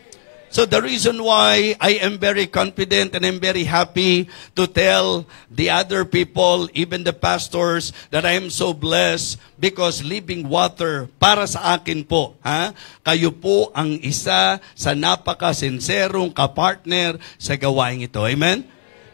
So the reason why I am very confident and I'm very happy to tell the other people, even the pastors, that I am so blessed because living water para sa akin po, ha? Kayo po ang isa sa napaka-sinserong kapartner sa gawain ito. Amen?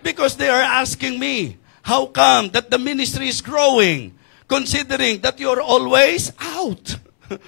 Because they are asking me, how come that the ministry is growing considering that you're always out?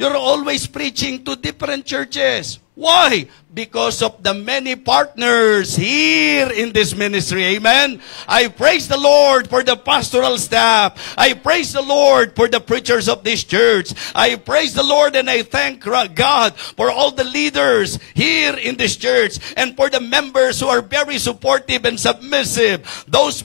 You're always preaching to different churches. Why? Because of the many partners here in this ministry. Amen. I praise the Lord for the pastoral staff. I praise the Lord for the preachers of this church. I praise the Lord and I thank God for all the leaders here in this church and for the members who are very supportive and submissive. Those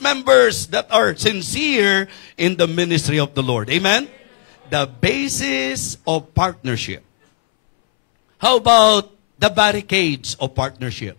members that are sincere in the ministry of the Lord. Amen. The basis of partnership. How about the barricades of partnership.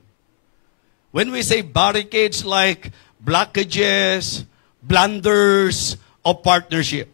When we say barricades like blockages, blunders of partnership.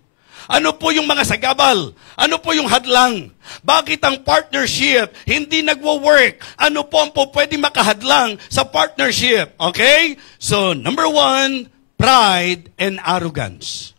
Ano po yung mga sagabal? Ano po yung hadlang? Bakit ang partnership hindi nagwo-work? Ano po ang po pwede makahadlang sa partnership? Okay? So, number one, pride and arrogance.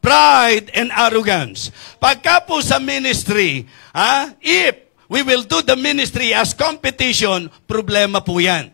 Pride and arrogance. Pagka po sa ministry, ha, if we will do the ministry as competition, problema po yan.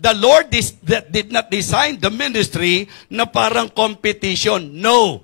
The Lord dis- that did not design the ministry na parang competition. No.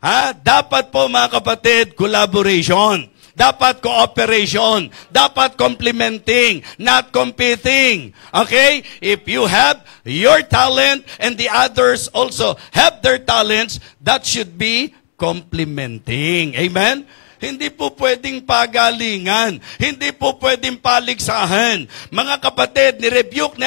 Ha? Dapat po mga kapatid, collaboration. Dapat cooperation. Dapat complementing, not competing. Okay? If you have your talent and the others also have their talents, that should be complementing. Amen? Hindi po pwedeng pagalingan. Hindi po pwedeng paligsahan. Mga kapatid, ni-rebuke ni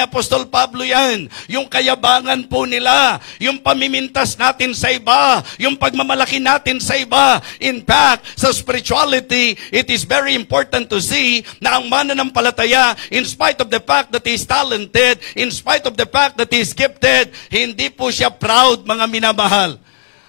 Apostol Pablo yan. Yung kayabangan po nila. Yung pamimintas natin sa iba. Yung pagmamalaki natin sa iba. In fact, sa spirituality, it is very important to see na ang mananampalataya, in spite of the fact that he is talented, in spite of the fact that he is gifted, hindi po siya proud, mga minamahal.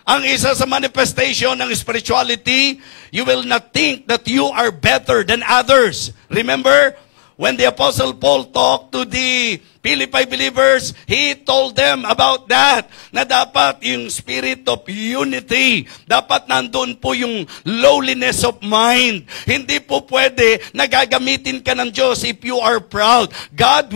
Ang isa sa manifestation ng spirituality, you will not think that you are better than others. Remember, when the Apostle Paul talked to the Philippi believers, he told them about that, na dapat yung spirit of unity, dapat nandun po yung lowliness of mind. Hindi po pwede na gagamitin ka ng Diyos if you are proud. God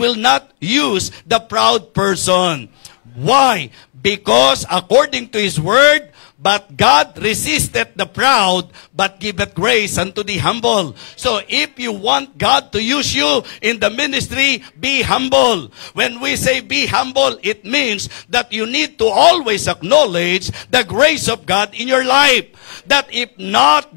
will not use the proud person. Why? Because according to His word, but God resisted the proud, but giveth grace unto the humble. So if you want God to use you in the ministry, be humble. When we say be humble, it means that you need to always acknowledge the grace of God in your life. That if not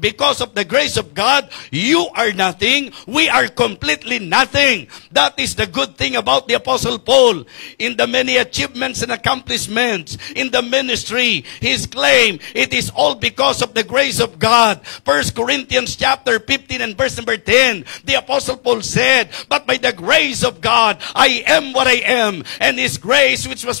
because of the grace of God, you are nothing, we are completely nothing. That is the good thing about the Apostle Paul. In the many achievements and accomplishments in the ministry, his claim, it is all because of the grace of God. 1 Corinthians chapter 15 and verse number 10, the Apostle Paul said, But by the grace of God, I am what I am, and his grace which was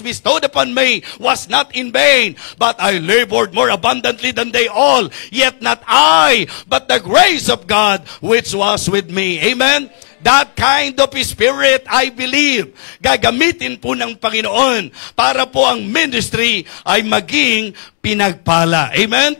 bestowed upon me was not in vain, but I labored more abundantly than they all. Yet not I, but the grace of God which was with me. Amen? That kind of spirit, I believe, gagamitin po ng Panginoon para po ang ministry ay maging pinagpala. Amen?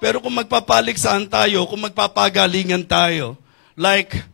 Pero kung magpapaligsahan tayo, kung magpapagalingan tayo, like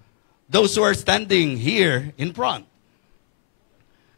those who are standing here in front,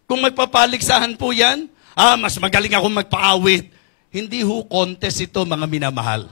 kung magpapaligsahan po yan, ah, mas magaling ako magpaawit. Hindi ho contest ito, mga minamahal.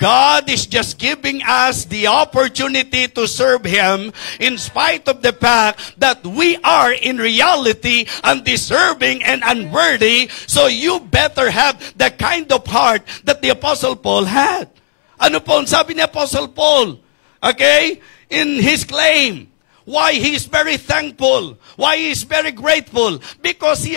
God is just giving us the opportunity to serve Him in spite of the fact that we are in reality undeserving and unworthy. So you better have the kind of heart that the Apostle Paul had. Ano po ang sabi ni Apostle Paul? Okay? In his claim. Why he is very thankful. Why he is very grateful. Because he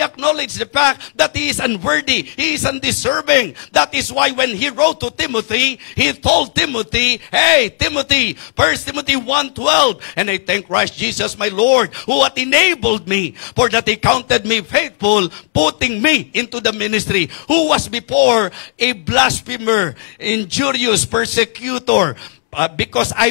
acknowledged the fact that he is unworthy. He is undeserving. That is why when he wrote to Timothy, he told Timothy, Hey, Timothy, 1 Timothy 1.12, And I thank Christ Jesus my Lord, who hath enabled me, for that he counted me faithful, putting me into the ministry, who was before a blasphemer, injurious persecutor, uh, because I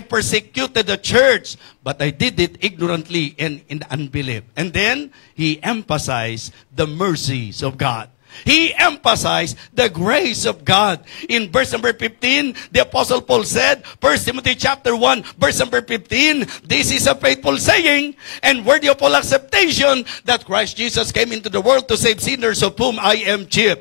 persecuted the church, but I did it ignorantly and in unbelief. And then he emphasized the mercies of God. He emphasized the grace of God. In verse number 15, the apostle Paul said, 1 Timothy chapter 1, verse number 15, this is a faithful saying and worthy of all acceptation that Christ Jesus came into the world to save sinners of whom I am chief.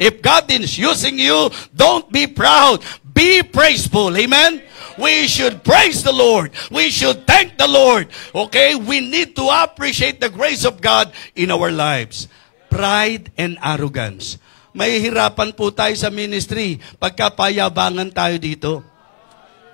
If God is using you, don't be proud. Be praiseful. Amen? We should praise the Lord. We should thank the Lord. Okay? We need to appreciate the grace of God in our lives. Pride and arrogance. May hirapan po tayo sa ministry pagka payabangan tayo dito.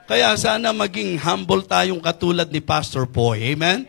Kaya sana maging humble tayong katulad ni Pastor Poy. Amen?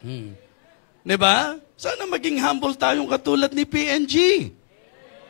Hmm. Ba? Sana maging humble tayong katulad ni PNG.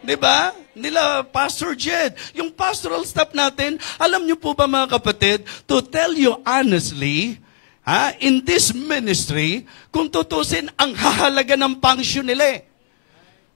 Di ba? Nila Pastor Jed. Yung pastoral staff natin, alam niyo po ba mga kapatid, to tell you honestly, ha, in this ministry, kung tutusin, ang hahalaga ng function nila eh.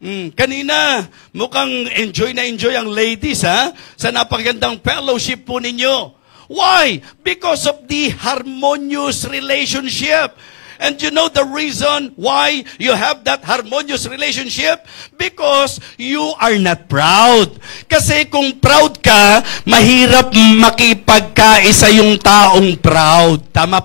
Mm, kanina, mukhang enjoy na enjoy ang ladies, ha? Sa napagandang fellowship po ninyo. Why? Because of the harmonious relationship. And you know the reason why you have that harmonious relationship? Because you are not proud. Kasi kung proud ka, mahirap makipagkaisa yung taong proud. Tama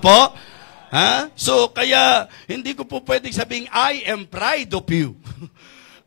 po? Ha? So, kaya, hindi ko po pwedeng sabing, I am proud of you.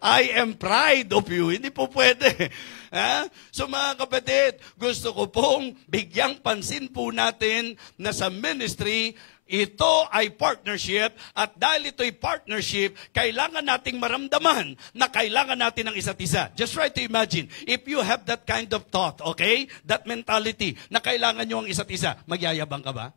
I am pride of you. Hindi po pwede. Ha? So mga kapatid, gusto ko pong bigyang pansin po natin na sa ministry, Ito ay partnership at dahil ito'y partnership, kailangan nating maramdaman na kailangan natin ng isa't isa. Just try to imagine, if you have that kind of thought, okay? That mentality na kailangan nyo ang isa't isa, magyayabang ka ba?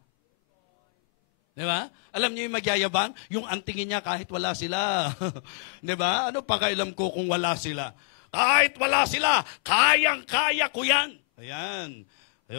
Di ba? Alam niyo yung magyayabang? Yung antingin niya kahit wala sila. Di ba? Ano pakailam ko kung wala sila? Kahit wala sila, kayang-kaya ko yan. Ayan.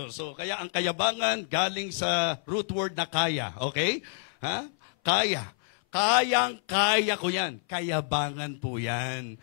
So, kaya ang kayabangan galing sa root word na kaya. Okay? Ha? Kaya. Kayang-kaya ko yan. Kayabangan po yan.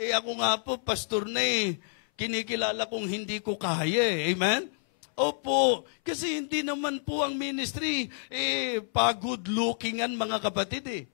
Eh ako nga po, pastor na eh. Kinikilala kong hindi ko kaya eh. Amen? Opo, kasi hindi naman po ang ministry eh, pagod lookingan mga kapatid eh.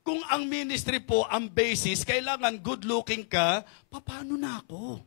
Kung ang ministry po, ang basis, kailangan good looking ka, paano na ako?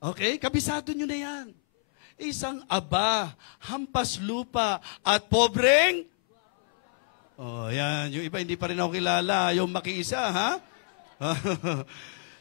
Okay? Kabisado nyo na yan. Isang aba, hampas lupa, at pobreng? Oh, yan. Yung iba hindi pa rin ako kilala. Yung makiisa, ha?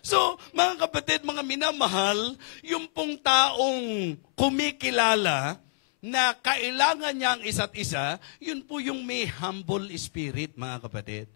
so, mga kapatid, mga minamahal, yung pong taong kumikilala na kailangan niya ang isa't isa, yun po yung may humble spirit, mga kapatid.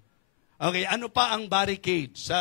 Okay, ano pa ang barricade sa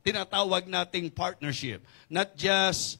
tinatawag nating partnership? Not just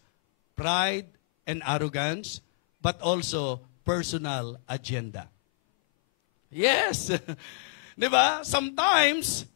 pride and arrogance, but also personal agenda. Yes. 'Di ba? Sometimes,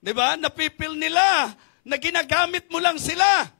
'di ba, napipil nila na ginagamit mo lang sila.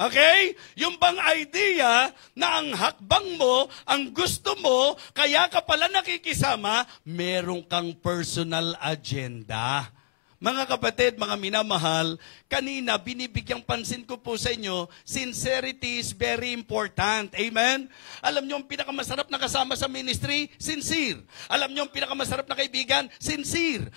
Okay? Yung bang idea na ang hakbang mo, ang gusto mo, kaya ka pala nakikisama, meron kang personal agenda. Mga kapatid, mga minamahal, kanina binibigyang pansin ko po sa inyo, sincerity is very important. Amen? Alam niyo ang pinakamasarap na kasama sa ministry? Sincere. Alam niyo ang pinakamasarap na kaibigan? Sincere.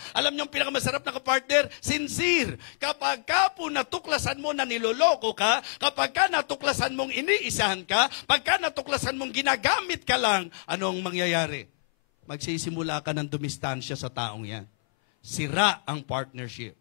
Alam niyo ang pinakamasarap na kapartner? Sincere. Kapag ka po natuklasan mo na niloloko ka, kapag ka natuklasan mong iniisahan ka, pagka natuklasan mong ginagamit ka lang, anong mangyayari? Magsisimula ka ng dumistansya sa taong yan sira ang partnership.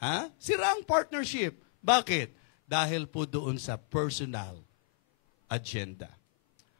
Ha? Sira ang partnership. Bakit? Dahil po doon sa personal agenda.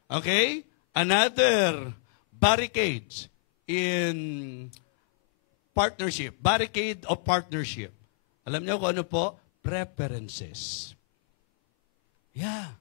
Okay? Another barricades in partnership. Barricade of partnership. Alam niyo kung ano po? Preferences. Yeah.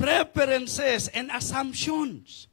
Preferences and assumptions.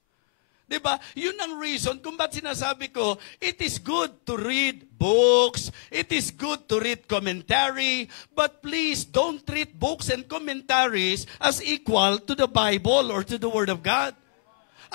'Di ba? Yun ang reason kung ba't sinasabi ko, it is good to read books, it is good to read commentary, but please don't treat books and commentaries as equal to the Bible or to the Word of God.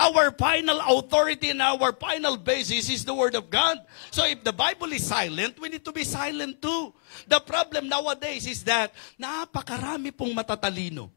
Our final authority and our final basis is the Word of God. So if the Bible is silent, we need to be silent too. The problem nowadays is that napakarami pong matatalino.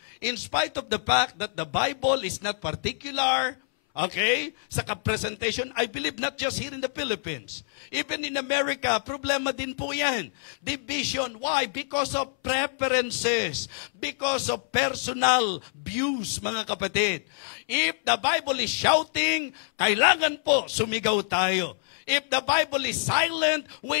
In spite of the fact that the Bible is not particular, Okay? Sa presentation, I believe not just here in the Philippines. Even in America, problema din po yan. Division. Why? Because of preferences. Because of personal views, mga kapatid. If the Bible is shouting, kailangan po sumigaw tayo. If the Bible is silent, we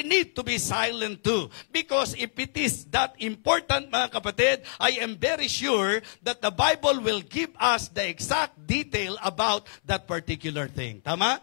need to be silent too. Because if it is that important, mga kapatid, I am very sure that the Bible will give us the exact detail about that particular thing. Tama?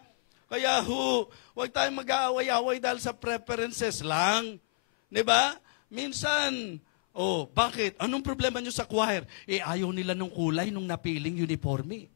Kaya hu, huwag tayong mag-aaway-away dahil sa preferences lang. Di ba? Minsan, oh, bakit? Anong problema nyo sa choir? Eh, ayaw nila nung kulay nung napiling uniforme.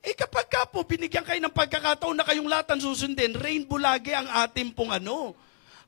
Eh kapag ka po binigyan kayo ng pagkakataon na kayong lahat ang susundin, rainbow lagi ang ating pong ano.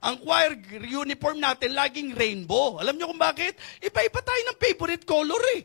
Ang choir uniform natin laging rainbow. Alam niyo kung bakit? Iba-iba tayo ng favorite color eh.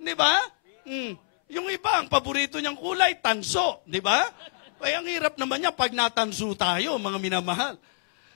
Di ba? Mm. Yung iba, ang paborito niyang kulay, tanso. Di ba? Kaya ang hirap naman niya pag natanso tayo, mga minamahal.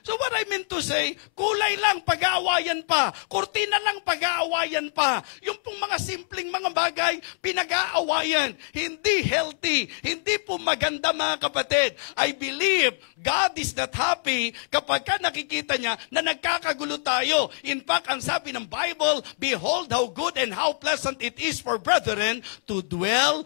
So what I meant to say, kulay lang pag-aawayan pa, kurtina lang pag-aawayan pa. Yung pong mga simpleng mga bagay, pinag-aawayan. Hindi healthy, hindi po maganda mga kapatid. I believe God is not happy kapag ka nakikita niya na nagkakagulo tayo. In fact, ang sabi ng Bible, Behold how good and how pleasant it is for brethren to dwell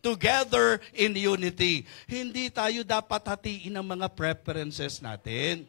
together in unity. Hindi tayo dapat hatiin ang mga preferences natin.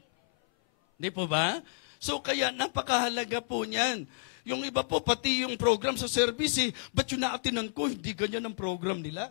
Di po ba? So kaya napakahalaga po niyan. Yung iba po, pati yung program sa service, eh, ba't yung naatinan ko, hindi ganyan ang program nila?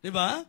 Di ba?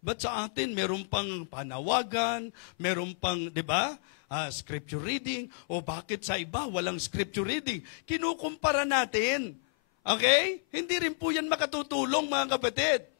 But sa atin, meron pang panawagan, meron pang, di ba, ah, scripture reading, o bakit sa iba walang scripture reading? Kinukumpara natin. Okay? Hindi rin po yan makatutulong, mga kapatid.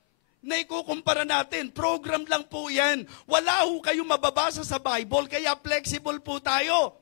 Na ikukumpara natin, program lang po yan. Wala ho kayong mababasa sa Bible, kaya flexible po tayo.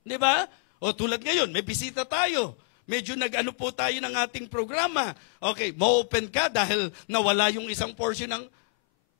Di ba? O tulad ngayon, may bisita tayo. Medyo nag-ano po tayo ng ating programa. Okay, ma-open ka dahil nawala yung isang portion ng...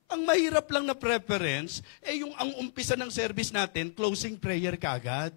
Ang mahirap lang na preference, eh yung ang umpisa ng service natin, closing prayer kagad.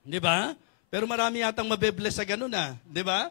Di ba? Pero marami yatang mabibless sa ganun ah. Di ba?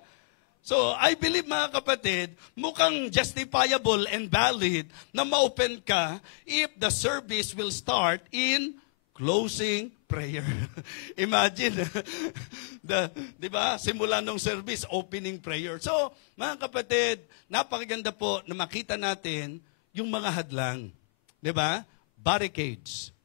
So, I believe mga kapatid, mukhang justifiable and valid na ma-open ka if the service will start in closing prayer. Imagine, the, di ba, simula ng service, opening prayer. So, mga kapatid, napakaganda po na makita natin yung mga hadlang. Di ba? Barricades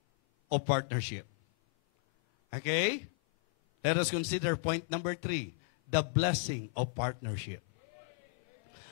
of partnership. Okay? Let us consider point number three, the blessing of partnership.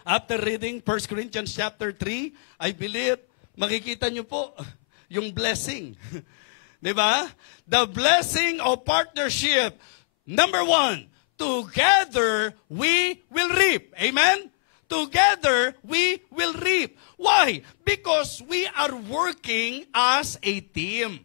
After reading 1 Corinthians chapter 3, I believe, makikita nyo po yung blessing. Di ba? The blessing of partnership. Number one, together we will reap. Amen? Together we will reap. Why? Because we are working as a team.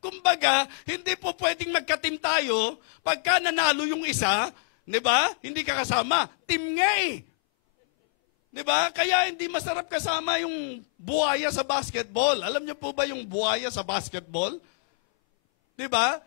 Kumbaga, hindi po pwedeng magka-team tayo pagka nanalo yung isa, di ba? Hindi ka kasama. Team nga eh. Di ba? Kaya hindi masarap kasama yung buhaya sa basketball. Alam niyo po ba yung buhaya sa basketball? Di ba?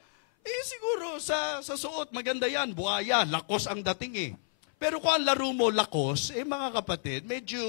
Eh siguro sa, sa suot, maganda yan. Buhaya, lakos ang dating eh. Pero kung ang laro mo lakos, eh mga kapatid, medyo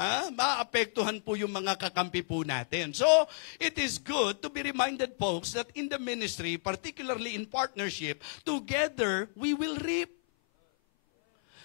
ah, maapektuhan po yung mga kakampi po natin. So, it is good to be reminded, folks, that in the ministry, particularly in partnership, together we will reap.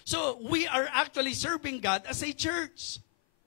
So, we are actually serving God as a church.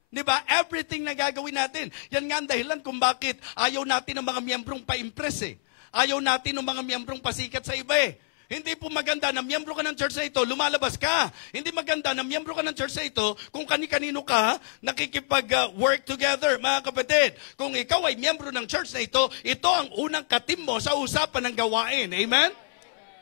Di ba? Everything na gagawin natin. Yan nga ang dahilan kung bakit ayaw natin ng mga miyembrong pa-impress eh. Ayaw natin ng mga miyembrong pasikat sa iba eh. Hindi po maganda na miyembro ka ng church na ito, lumalabas ka. Hindi maganda na miyembro ka ng church na ito kung kani-kanino ka nakikipag-work together, mga kapatid. Kung ikaw ay miyembro ng church na ito, ito ang unang katim mo sa usapan ng gawain. Amen?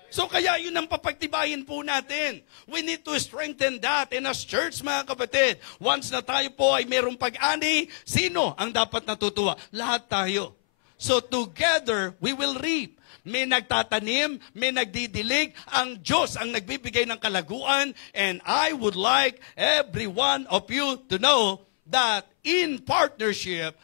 So kaya yun ang papagtibayin po natin. We need to strengthen that in as church, mga kapatid. Once na tayo po ay mayroong pag-ani, sino ang dapat natutuwa? Lahat tayo. So together, we will reap. May nagtatanim, may nagdidilig. Ang Diyos ang nagbibigay ng kalaguan. And I would like every one of you to know that in partnership,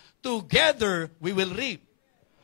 together we will reap.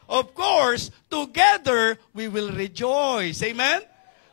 Of course, together we will rejoice. Amen?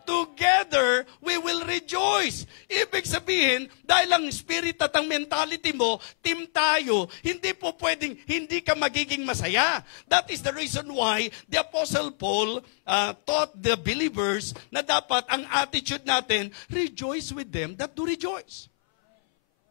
Together, we will rejoice. Ibig sabihin, dahil ang spirit at ang mentality mo, team tayo, hindi po pwedeng hindi ka magiging masaya. That is the reason why the Apostle Paul uh, taught the believers na dapat ang attitude natin, rejoice with them that do rejoice.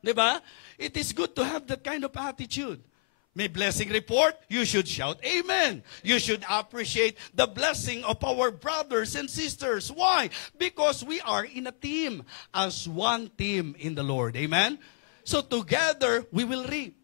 Di ba? It is good to have that kind of attitude. May blessing report, you should shout amen. You should appreciate the blessing of our brothers and sisters. Why? Because we are in a team, as one team in the Lord. Amen? So together we will reap.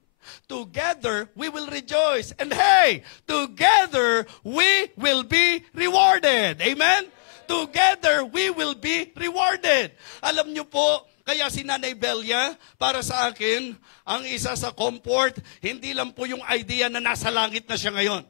Together we will rejoice. And hey, together we will be rewarded. Amen? Together we will be rewarded. Alam niyo po, kaya si Nanay Belia, para sa akin, ang isa sa comfort, hindi lang po yung idea na nasa langit na siya ngayon.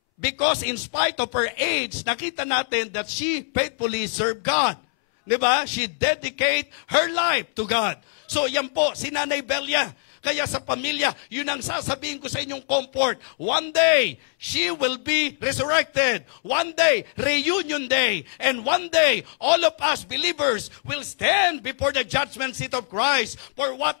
Because in spite of her age, nakita natin that she faithfully served God. Di ba? She dedicate her life to God. So yan po, si Nanay Belia. Kaya sa pamilya, yun ang sasabihin ko sa inyong comfort. One day, she will be resurrected. One day, reunion day. And one day, all of us believers will stand before the judgment seat of Christ. For what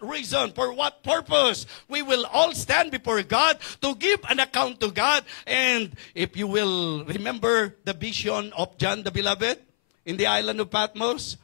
reason? For what purpose? We will all stand before God to give an account to God. And if you will remember the vision of John the Beloved in the island of Patmos,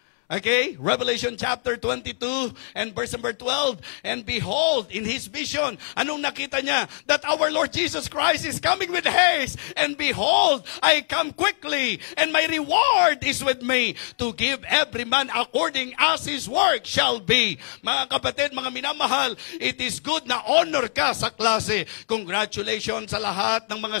Okay, Revelation chapter 22 and verse number 12. And behold, in his vision, anong nakita niya? That our Lord Jesus Christ is coming with haste. And behold, I come quickly, and my reward is with me to give every man according as his work shall be. Mga kapatid, mga minamahal, it is good na honor ka sa klase. Congratulations sa lahat ng mga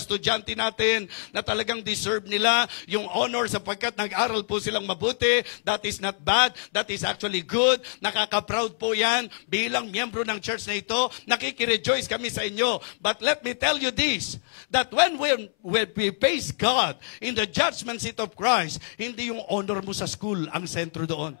estudyante natin na talagang deserve nila yung honor sapagkat nag-aral po silang mabuti. That is not bad. That is actually good. Nakaka-proud po yan bilang miyembro ng church na ito. Nakikirejoice kami sa inyo. But let me tell you this, that when we, when we face God in the judgment seat of Christ, hindi yung honor mo sa school ang sentro doon.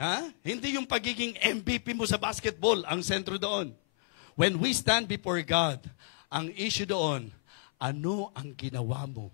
Ha? Hindi yung pagiging MVP mo sa basketball ang sentro doon. When we stand before God, ang issue doon, ano ang ginawa mo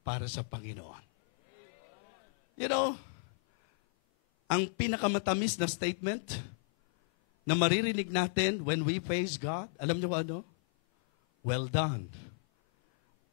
para sa Panginoon? You know, ang pinakamatamis na statement na maririnig natin when we face God, alam niyo ano? Well done,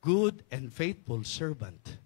good and faithful servant.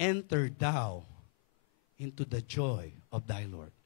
Enter thou into the joy of thy Lord.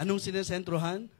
Anong sinesentrohan?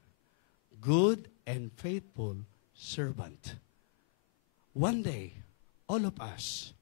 Good and faithful servant. One day, all of us,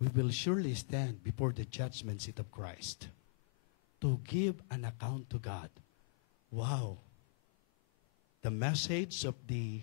we will surely stand before the judgment seat of Christ to give an account to God. Wow. The message of the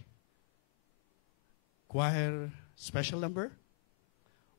choir special number,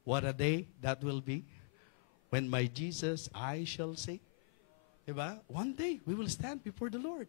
what a day that will be when my Jesus I shall see. Diba? One day, we will stand before the Lord.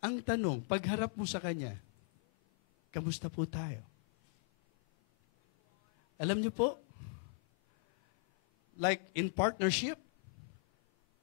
Ang tanong, pagharap mo sa Kanya, kamusta po tayo? Alam niyo po, like in partnership,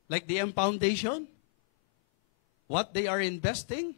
like the M Foundation, what they are investing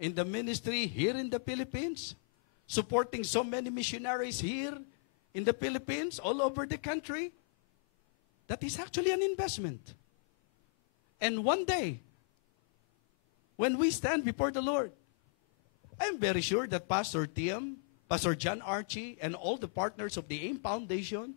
in the ministry here in the Philippines, supporting so many missionaries here in the Philippines, all over the country, that is actually an investment. And one day, when we stand before the Lord, I'm very sure that Pastor Tim, Pastor John Archie, and all the partners of the AIM Foundation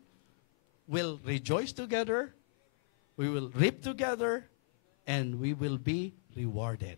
will rejoice together, we will reap together, and we will be rewarded.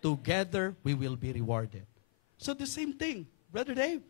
Together, we will be rewarded. So the same thing, Brother Dave.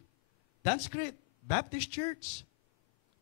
That's great. Baptist Church.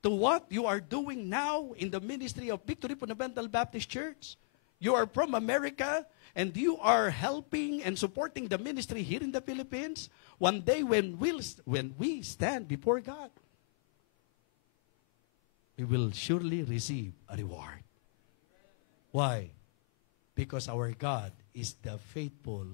To what you are doing now in the ministry of Victory Fundamental Baptist Church. You are from America and you are helping and supporting the ministry here in the Philippines. One day when, we'll, when we stand before God, we will surely receive a reward. Why? Because our God is the faithful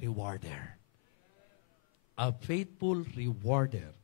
rewarder. A faithful rewarder.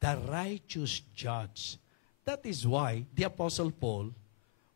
The righteous judge. That is why the Apostle Paul,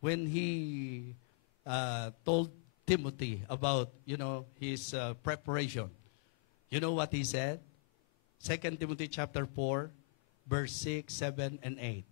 when he uh, told Timothy about, you know, his uh, preparation, you know what he said? 2 Timothy chapter 4, verse 6, 7, and 8.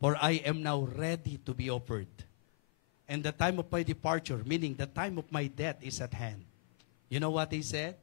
For I am now ready to be offered. And the time of my departure, meaning the time of my death, is at hand. You know what he said?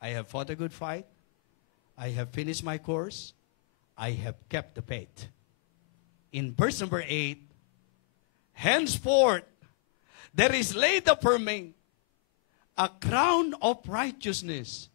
I have fought a good fight. I have finished my course. I have kept the faith. In verse number 8, henceforth there is laid up for me a crown of righteousness,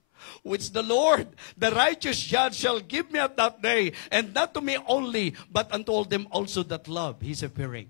which the Lord, the righteous judge, shall give me at that day, and not to me only, but unto all them also that love his appearing.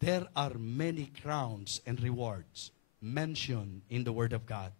There are many crowns and rewards mentioned in the Word of God.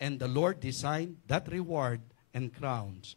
And the Lord designed that reward and crowns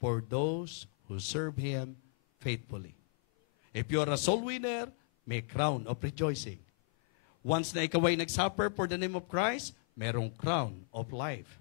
for those who serve Him faithfully. If you are a soul winner, may crown of rejoicing. Once na ikaw ay nagsuffer for the name of Christ, merong crown of life.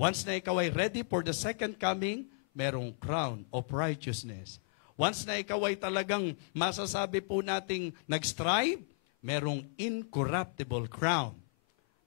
Once na ikaw ay ready for the second coming, merong crown of righteousness. Once na ikaw ay talagang masasabi po nating nag-strive, merong incorruptible crown.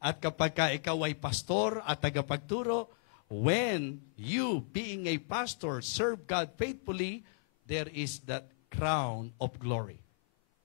At kapag ka ikaw ay pastor at tagapagturo, when you, being a pastor, serve God faithfully, there is that crown of glory.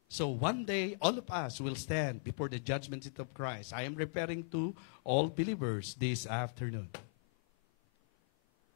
So one day, all of us will stand before the judgment seat of Christ. I am referring to all believers this afternoon.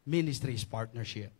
Ministry is partnership.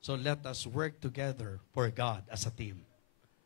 So let us work together for God as a team.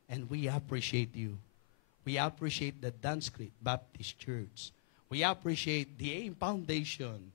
And we appreciate you. We appreciate the Creek Baptist Church. We appreciate the AIM Foundation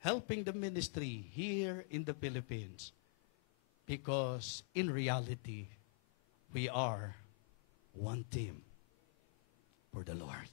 helping the ministry here in the Philippines. Because in reality, we are one team for the Lord.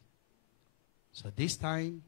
So this time,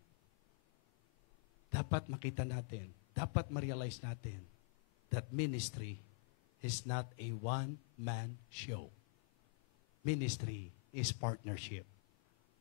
dapat makita natin, dapat ma-realize natin that ministry is not a one-man show. Ministry is partnership.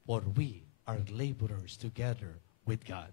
For we are laborers together with God.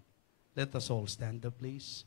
Let us all stand up, please.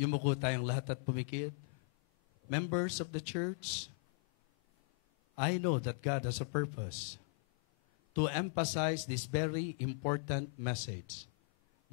Yumuko tayong lahat at pumikit. Members of the church, I know that God has a purpose to emphasize this very important message.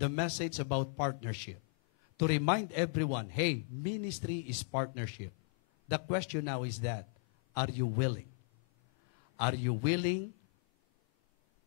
The message about partnership. To remind everyone, hey, ministry is partnership. The question now is that, are you willing? Are you willing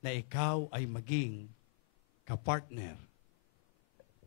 na ikaw ay maging kapartner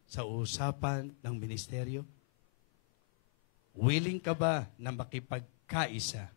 sa usapan ng ministeryo? Willing ka ba na makipagkaisa?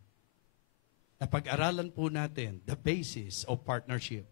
Na pag-aralan po natin the basis of partnership,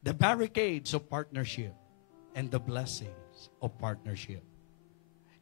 the barricades of partnership, and the blessings of partnership.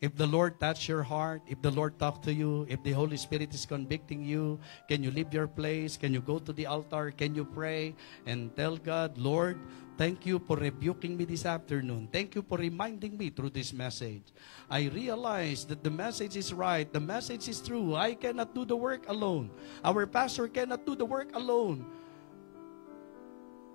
If the Lord touch your heart, if the Lord talk to you, if the Holy Spirit is convicting you, can you leave your place? Can you go to the altar? Can you pray and tell God, Lord, thank you for rebuking me this afternoon. Thank you for reminding me through this message. I realize that the message is right. The message is true. I cannot do the work alone. Our pastor cannot do the work alone.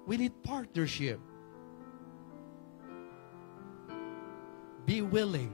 We need partnership. Be willing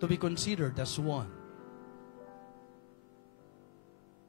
to be considered as one.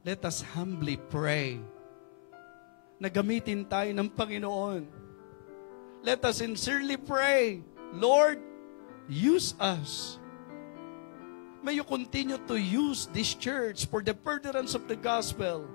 Let us humbly pray na gamitin tayo ng Panginoon. Let us sincerely pray, Lord, use us. May you continue to use this church for the furtherance of the gospel.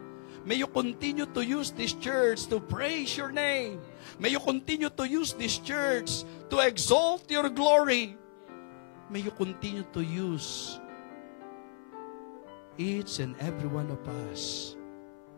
May you continue to use this church to praise your name. May you continue to use this church to exalt your glory. May you continue to use each and every one of us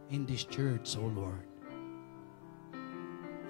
in this church, oh Lord.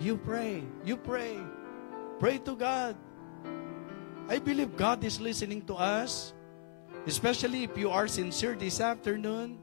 You pray, you pray, pray to God. I believe God is listening to us, especially if you are sincere this afternoon.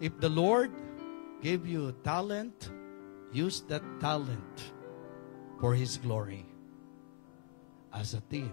If the Lord gave you talent, use that talent for His glory as a team.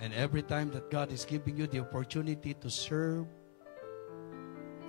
And every time that God is giving you the opportunity to serve,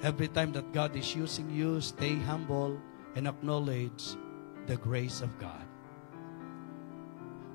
every time that God is using you, stay humble and acknowledge the grace of God.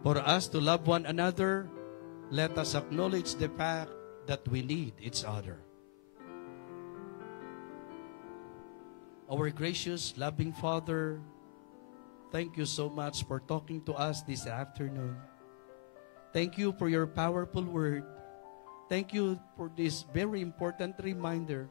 For us to love one another, let us acknowledge the fact that we need each other. Our gracious, loving Father, thank you so much for talking to us this afternoon. Thank you for your powerful word. Thank you for this very important reminder.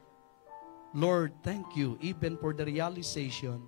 Lord, thank you even for the realization.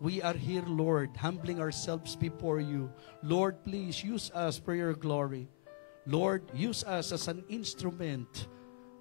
We are here, Lord, humbling ourselves before you. Lord, please use us for your glory. Lord, use us as an instrument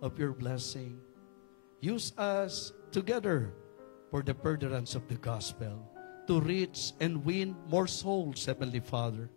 of your blessing. Use us together for the furtherance of the gospel to reach and win more souls, Heavenly Father.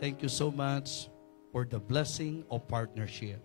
Thank you so much for the blessing of partnership.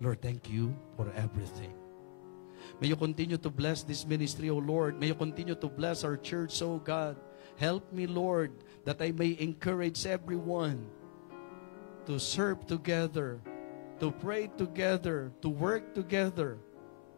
Lord, thank you for everything. May you continue to bless this ministry, O Lord. May you continue to bless our church, O God. Help me, Lord, that I may encourage everyone to serve together, to pray together, to work together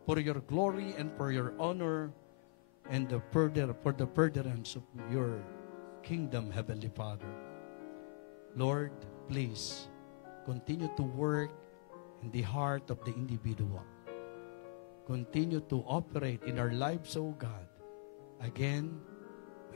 for your glory and for your honor and the further for the furtherance of your kingdom, Heavenly Father. Lord, please continue to work in the heart of the individual. Continue to operate in our lives, O God. Again,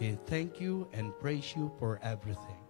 we thank you and praise you for everything.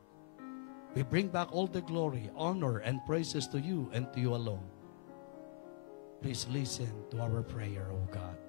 We bring back all the glory, honor, and praises to you and to you alone. Please listen to our prayer, O God.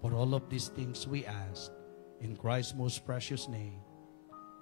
For all of these things we ask in Christ's most precious name.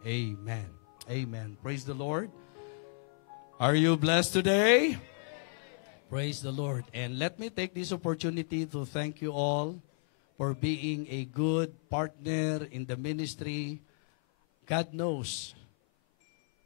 Amen. Amen. Praise the Lord. Are you blessed today? Praise the Lord. And let me take this opportunity to thank you all for being a good partner in the ministry. God knows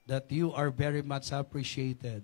that you are very much appreciated.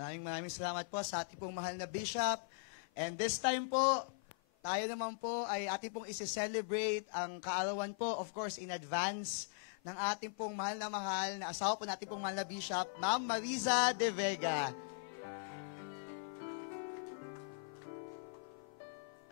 Maraming maraming salamat po sa ating pong mahal na bishop. And this time po, tayo naman po ay ating pong isi-celebrate ang kaarawan po, of course, in advance ng ating pong mahal na mahal na asawa po natin pong mahal na bishop, Ma'am Mariza De Vega.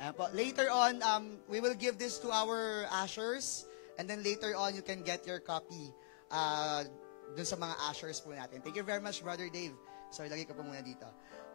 Ayan po. Later on, um, we will give this to our ushers and then later on, you can get your copy uh, dun sa mga ushers po natin. Thank you very much, Brother Dave. So, ilagay ko po muna dito.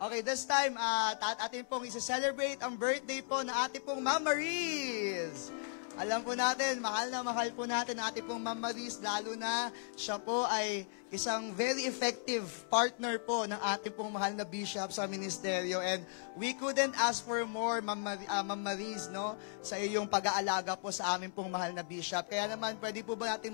Okay, this time, uh, at atin pong isa-celebrate ang birthday po na ating pong Ma'am Maris. Alam po natin, mahal na mahal po natin ang ating pong Ma'am Maris, lalo na siya po ay isang very effective partner po ng ating pong mahal na bishop sa ministeryo. And we couldn't ask for more, Ma'am, Mar- ah, Maris, no, sa iyong pag-aalaga po sa aming pong mahal na bishop. Kaya naman, pwede po ba nating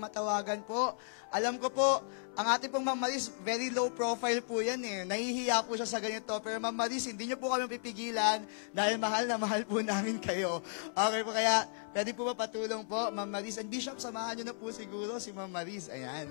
matawagan po? Alam ko po, ang ating pong Ma'am Maris, very low profile po yan eh. Nahihiya po siya sa ganito. Pero Ma'am Maris, hindi niyo po kami pipigilan dahil mahal na mahal po namin kayo. Okay po kaya, pwede po ba patulong po, Ma'am Maris? And Bishop, samahan niyo na po siguro si Ma'am Maris. Ayan.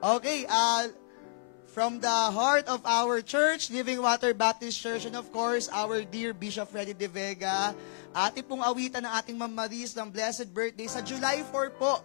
Okay, uh, from the heart of our church, Living Water Baptist Church, and of course, our dear Bishop Freddy De Vega, ating pong awitan ng ating Ma'am Maris ng Blessed Birthday sa July 4 po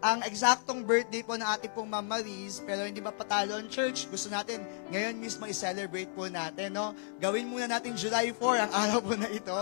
ang eksaktong birthday po ng ating pong Ma'am Maris, pero hindi ba patalo ang church? Gusto natin ngayon mismo i-celebrate po natin, no? Gawin muna natin July 4, ang araw po na ito.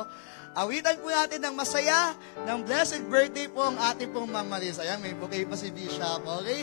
Awitan po natin ng masaya, ng blessed birthday po ang ating pong Ma'am Maris. Ayan, may bouquet pa si Bishop, okay?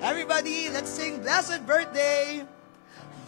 Everybody, let's sing Blessed Birthday!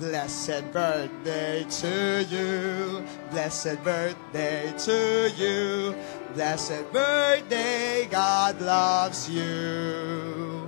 Blessed birthday to you. Blessed birthday to you. Blessed birthday, God loves you.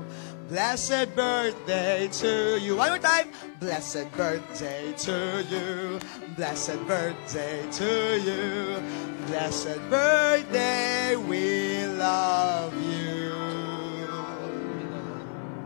Blessed birthday to you. One more time. Blessed birthday to you. Blessed birthday to you. Blessed birthday, we love you.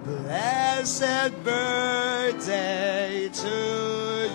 Blessed birthday to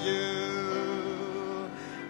you.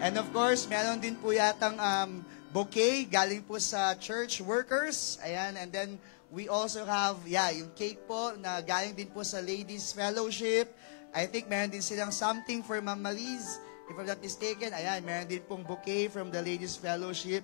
And of course, meron din po yatang um, bouquet galing po sa church workers. Ayan, and then we also have, yeah, yung cake po na galing din po sa Ladies Fellowship. I think meron din silang something for Ma'am Maris. If I'm not mistaken, ayan, meron din pong bouquet from the Ladies Fellowship.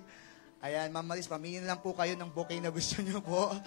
Ayan, Ma'am Maris, pamingin lang po kayo ng bouquet na gusto nyo po.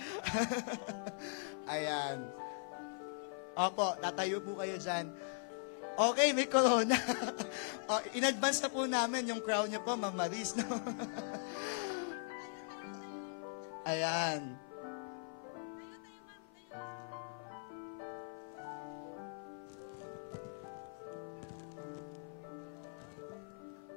ayan. Opo, tatayo po kayo dyan. Okay, may corona. oh, in advance na po namin yung crown niyo po, Ma'am Maris. No? Ayan.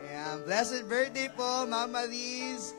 Ayan. Blessed birthday po, Ma'am Maris.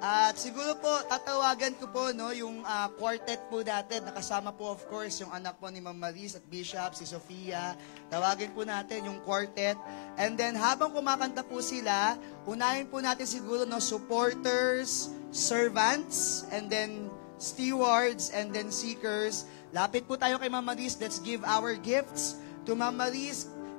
At siguro po, tatawagan ko po no, yung ah, quartet po natin. Nakasama po of course yung anak po ni Ma'am Maris at Bishop, si Sofia. Tawagin po natin yung quartet. And then habang kumakanta po sila, unahin po natin siguro no, supporters, servants, and then stewards, and then seekers. Lapit po tayo kay Ma'am Maris. Let's give our gifts to Ma'am Maris.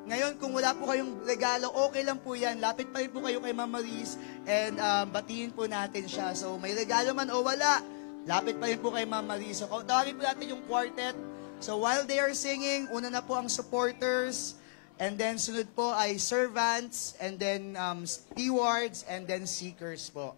Ngayon, kung wala po kayong regalo, okay lang po yan. Lapit pa rin po kayo kay Ma'am Maris and um, batiin po natin siya. So, may regalo man o wala, lapit pa rin po kay Ma'am Maris. So, tawagin po natin yung quartet. So, while they are singing, una na po ang supporters, and then sunod po ay servants, and then um, stewards, and then seekers po.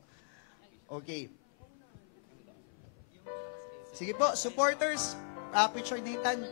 Okay. Sige po, supporters, uh, Preacher Nathan,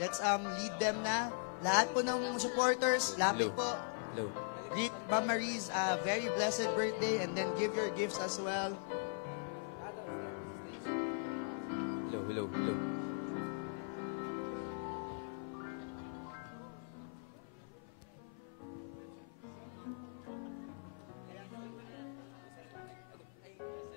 let's um, lead them na lahat po ng supporters, lapit Low. po. Low. Greet Bamarie's uh, very blessed birthday and then give your gifts as well. Low, low, low.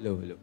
Low, low.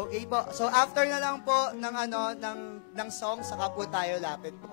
Okay po. So after na lang po ng ano ng ng song saka po tayo lapit po.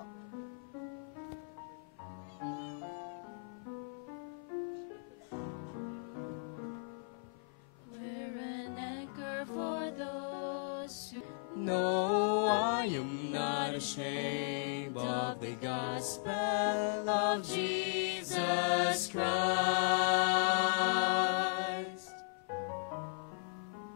We're an anchor for those who No, I am not ashamed of the gospel of Jesus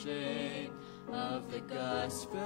ashamed of the gospel.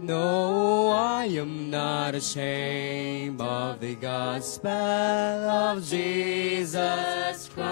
No, I am not ashamed of the gospel of Jesus Christ.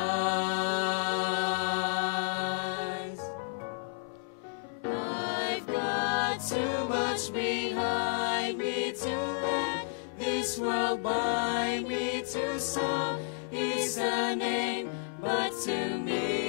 I've got too much behind me to let this world bind me to some is a name, but to me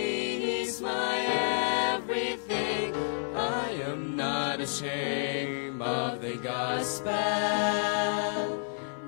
not ashamed of the gospel.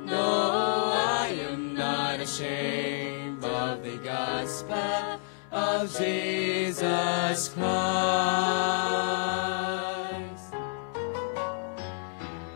No, I am not ashamed of the gospel of Jesus Christ.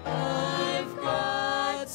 I've got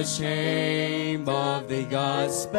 not ashamed of the gospel.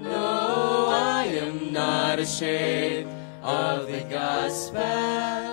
No, I am not ashamed of the gospel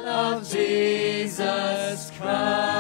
of Jesus Christ.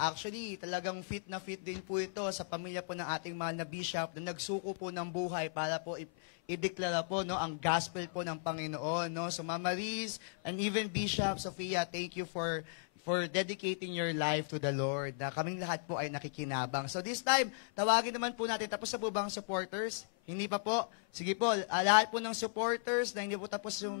Actually, talagang fit na fit din po ito sa pamilya po ng ating mahal na bishop na nagsuko po ng buhay para po ideklara po no ang gospel po ng Panginoon no. So Mama Riz and even Bishop Sofia thank you for for dedicating your life to the Lord na kaming lahat po ay nakikinabang. So this time tawagin naman po natin. Tapos na po ba ang supporters? Hindi pa po? Sige po ah, lahat po ng supporters na hindi po tapos yung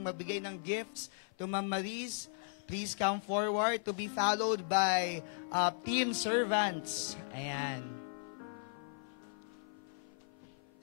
magbigay ng gifts to Mama Riz please come forward to be followed by uh, team servants. Ayan.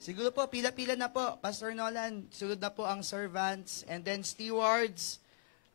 Siguro po, pila-pila na po. Pastor Nolan, sunod na po ang servants. And then stewards,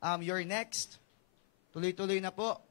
um, you're next. Tuloy-tuloy na po.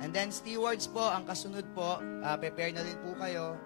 And then stewards po, ang kasunod po, uh, prepare na rin po kayo.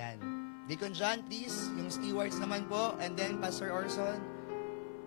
Ayan. Deacon John, please, yung stewards naman po. And then Pastor Orson,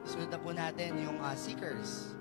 sunod na po natin yung uh, seekers.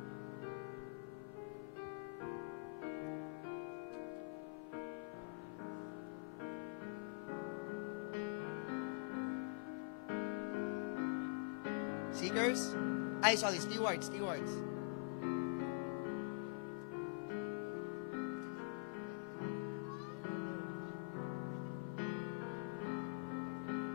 Seekers? Ay, sorry, stewards, stewards.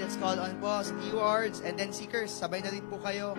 Let's call on po stewards and then seekers. Sabay na rin po kayo.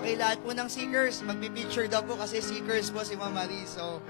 Okay, lahat po ng seekers, magpipicture daw po kasi seekers po si Ma'am Marie. So,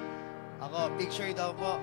ako, picture daw po.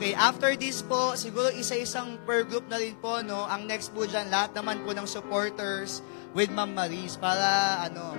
Okay, after this po, siguro isa-isang per group na rin po, no? Ang next po dyan, lahat naman po ng supporters with Ma'am Maris para, ano,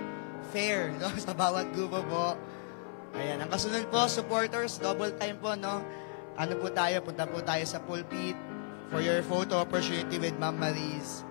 fair, no? Sa bawat grupo po. Ayan, ang kasunod po, supporters, double time po, no? Ano po tayo, punta po tayo sa pulpit for your photo opportunity with Ma'am Maris.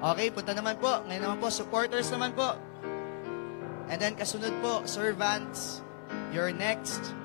Okay, punta naman po. Ngayon naman po, supporters naman po. And then, kasunod po, servants, you're next.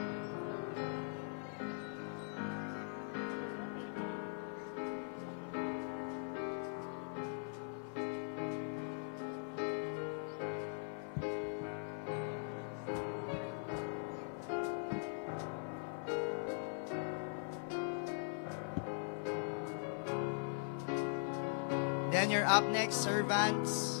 Up servants.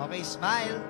Okay, smile.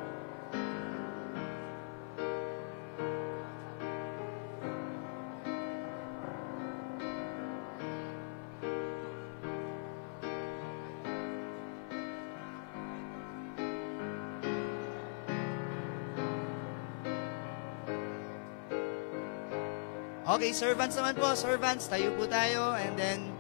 Okay, servants naman po. Servants, tayo po tayo. And then,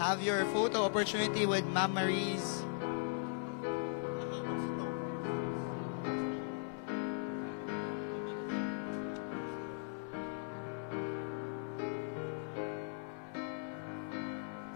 have your photo opportunity with Ma'am Maries.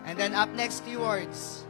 And then up next, keywords.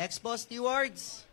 Next po, stewards.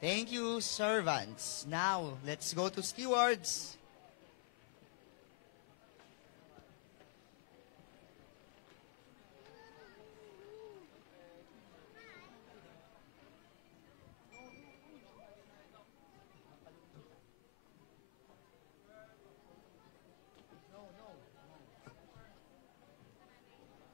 Thank you, servants. Now, let's go to stewards.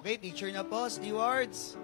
Okay, picture na po, stewards.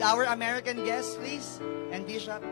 With our American guests, please, and Bishop.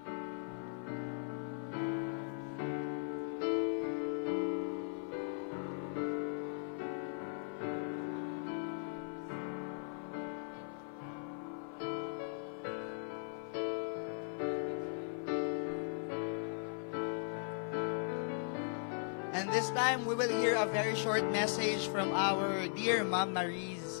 Time, we will hear a very short message from our dear Ma'am Maries.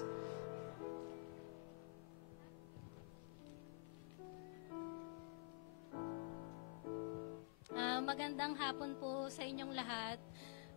Ah, magandang hapon po sa inyong lahat.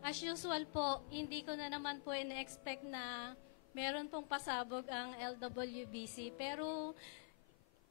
As usual po, hindi ko na naman po in-expect na meron pong pasabog ang LWBC. Pero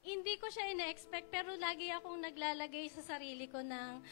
hindi ko siya in-expect pero lagi akong naglalagay sa sarili ko ng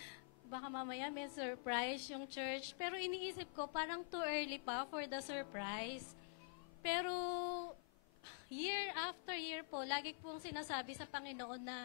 baka mamaya may surprise yung church. Pero iniisip ko parang too early pa for the surprise. Pero year after year po, lagi pong sinasabi sa Panginoon na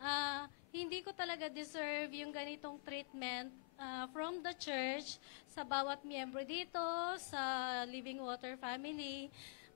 ah, hindi ko talaga deserve yung ganitong treatment ah, from the church sa bawat miyembro dito, sa Living Water family.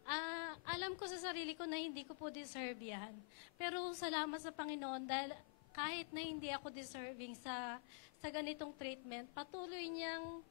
Ah, alam ko sa sarili ko na hindi ko po deserve yan. Pero salamat sa Panginoon dahil kahit na hindi ako deserving sa sa ganitong treatment, patuloy niyang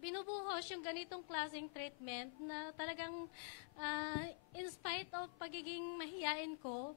binubuhos yung ganitong klaseng treatment na talagang ah, in spite of pagiging mahiyain ko,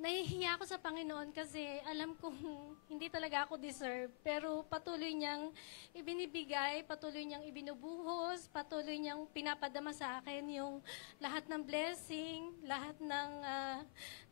nahihiya ako sa Panginoon kasi alam kong hindi talaga ako deserve. Pero patuloy niyang ibinibigay, patuloy niyang ibinubuhos, patuloy niyang pinapadama sa akin yung lahat ng blessing, lahat ng, ah,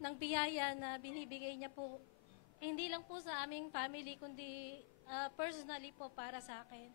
ng biyaya na binibigay niya po. Hindi lang po sa aming family, kundi ah, personally po para sa akin.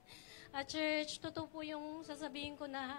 At church, totoo po yung sasabihin ko na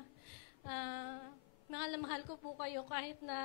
ah, mahal na mahal ko po kayo kahit na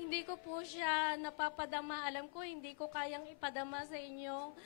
hindi ko po siya napapadama. Alam ko, hindi ko kayang ipadama sa inyo.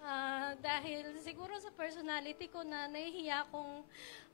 Ah, dahil siguro sa personality ko na nahihiya akong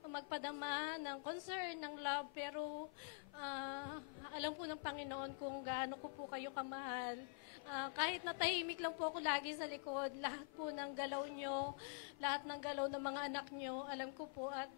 magpadama ng concern, ng love. Pero ah, alam po ng Panginoon kung gaano ko po kayo kamahal. Ah, kahit natahimik lang po ako lagi sa likod, lahat po ng galaw nyo, lahat ng galaw ng mga anak nyo, alam ko po at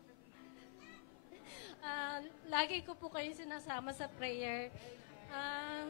ah, lagi ko po kayo sinasama sa prayer. Ah,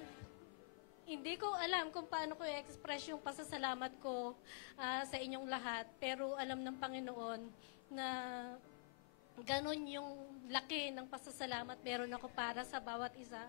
hindi ko alam kung paano ko i-express yung pasasalamat ko ah, sa inyong lahat. Pero alam ng Panginoon na ganon yung laki ng pasasalamat meron ako para sa bawat isa.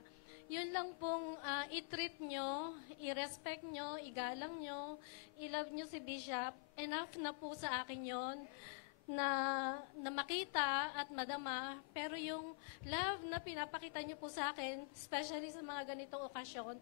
Yun lang pong ah, i-treat nyo, i-respect nyo, igalang nyo, i-love nyo si Bishop. Enough na po sa akin yon na, na makita at madama. Pero yung love na pinapakita niyo po sa akin, especially sa mga ganitong okasyon,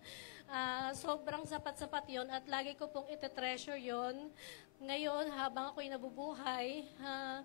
ah, sobrang sapat-sapat yon at lagi ko pong ite-treasure yon. Ngayon, habang ako'y nabubuhay, ah,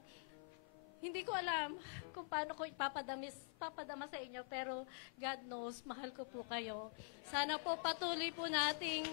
hindi ko alam kung paano ko ipapadamis, papadama sa inyo, pero God knows, mahal ko po kayo. Sana po patuloy po nating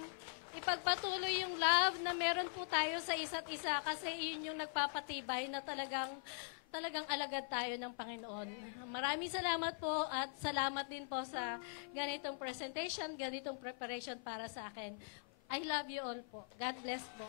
ipagpatuloy yung love na meron po tayo sa isa't isa kasi yun yung nagpapatibay na talagang talagang alagad tayo ng Panginoon. Maraming salamat po at salamat din po sa ganitong presentation, ganitong preparation para sa akin. I love you all po. God bless po.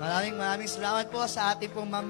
Maraming maraming salamat po sa ating pong Ma'am.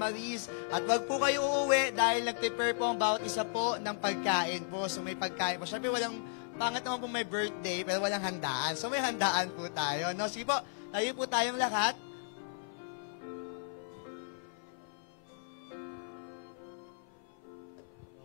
At wag po kayo uuwi dahil nag-prepare po ang bawat isa po ng pagkain po. So may pagkain po. Siyempre walang, pangat naman po may birthday, pero walang handaan. So may handaan po tayo. No? Sige po, tayo po tayong lahat.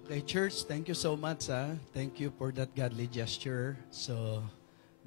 Okay, church, thank you so much. Ah. Thank you for that godly gesture. So,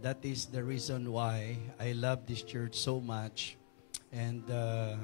that is the reason why I love this church so much. And uh,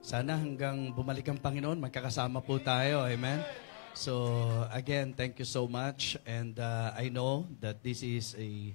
sana hanggang bumalik ang Panginoon, magkakasama po tayo. Amen? So, again, thank you so much. And uh, I know that this is a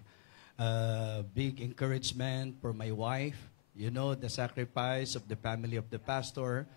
uh, big encouragement for my wife. You know, the sacrifice of the family of the pastor.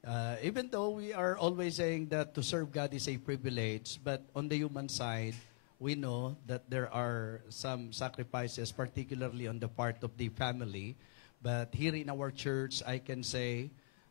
Uh, even though we are always saying that to serve God is a privilege, but on the human side, we know that there are some sacrifices, particularly on the part of the family. But here in our church, I can say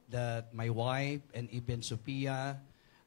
that my wife and even Sophia,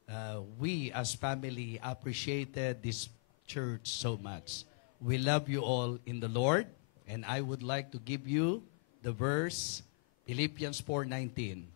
uh, we as family appreciated this church so much. We love you all in the Lord, and I would like to give you the verse Philippians 4:19.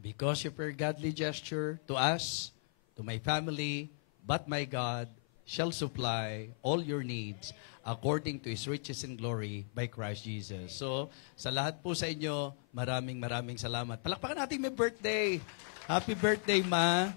Because of your godly gesture to us, to my family, but my God shall supply all your needs according to His riches and glory by Christ Jesus. So, sa lahat po sa inyo, maraming maraming salamat. Palakpakan natin may birthday. Happy birthday, Ma.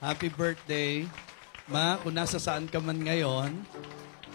Happy birthday. Ma, kung nasa saan ka man ngayon,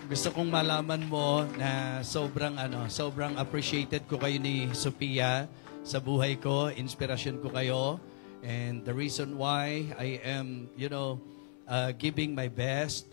gusto kong malaman mo na sobrang ano, sobrang appreciated ko kayo ni Sophia sa buhay ko. Inspirasyon ko kayo. And the reason why I am, you know, uh, giving my best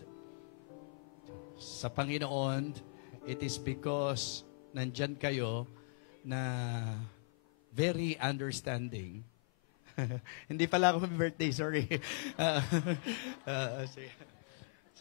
sa Panginoon, it is because nandyan kayo na very understanding. Hindi pala ako birthday, sorry. Uh, uh, sige.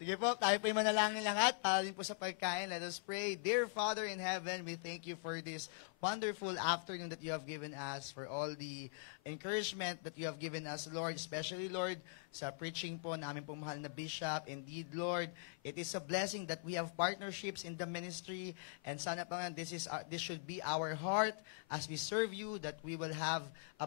Sige po, tayo po yung manalangin lahat. Para din po sa pagkain, let us pray. Dear Father in heaven, we thank you for this wonderful afternoon that you have given us, for all the encouragement that you have given us, Lord. Especially, Lord, sa preaching po na aming pong mahal na bishop. Indeed, Lord, it is a blessing that we have partnerships in the ministry. And sana pa nga, this, is, our- this should be our heart as we serve you, that we will have a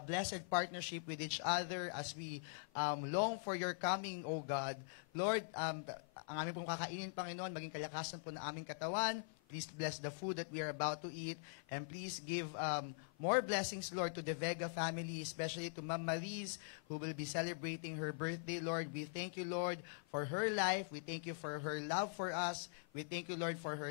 blessed partnership with each other as we um, long for your coming, O God. Lord, um, ang aming pong kakainin, Panginoon, maging kalakasan po ng aming katawan. Please bless the food that we are about to eat. And please give um, more blessings, Lord, to the Vega family, especially to Ma'am Maris, who will be celebrating her birthday, Lord. We thank you, Lord, for her life. We thank you for her love for us. We thank you, Lord, for her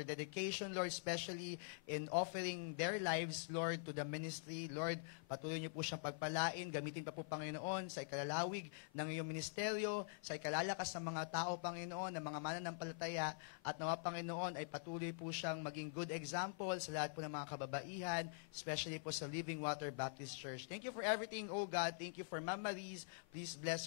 dedication, Lord, especially in offering their lives, Lord, to the ministry. Lord, patuloy niyo po siyang pagpalain. Gamitin pa po, Panginoon, sa ikalalawig ng iyong ministeryo, sa ikalalakas ng mga tao, Panginoon, ng mga mananampalataya, at nawa, Panginoon, ay patuloy po siyang maging good example sa lahat po ng mga kababaihan, especially po sa Living Water Baptist Church. Thank you for everything, O God. Thank you for Ma'am Maris. Please bless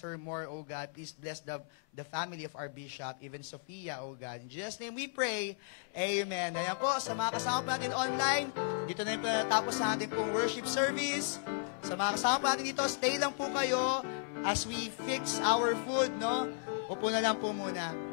her more, O God. Please bless the the family of our bishop, even Sophia, O God. In Jesus' name we pray. Amen. Ayan po, sa mga kasama po natin online, dito na yung natapos sa ating pong worship service. Sa mga kasama po natin dito, stay lang po kayo as we fix our food, no? Upo na lang po muna.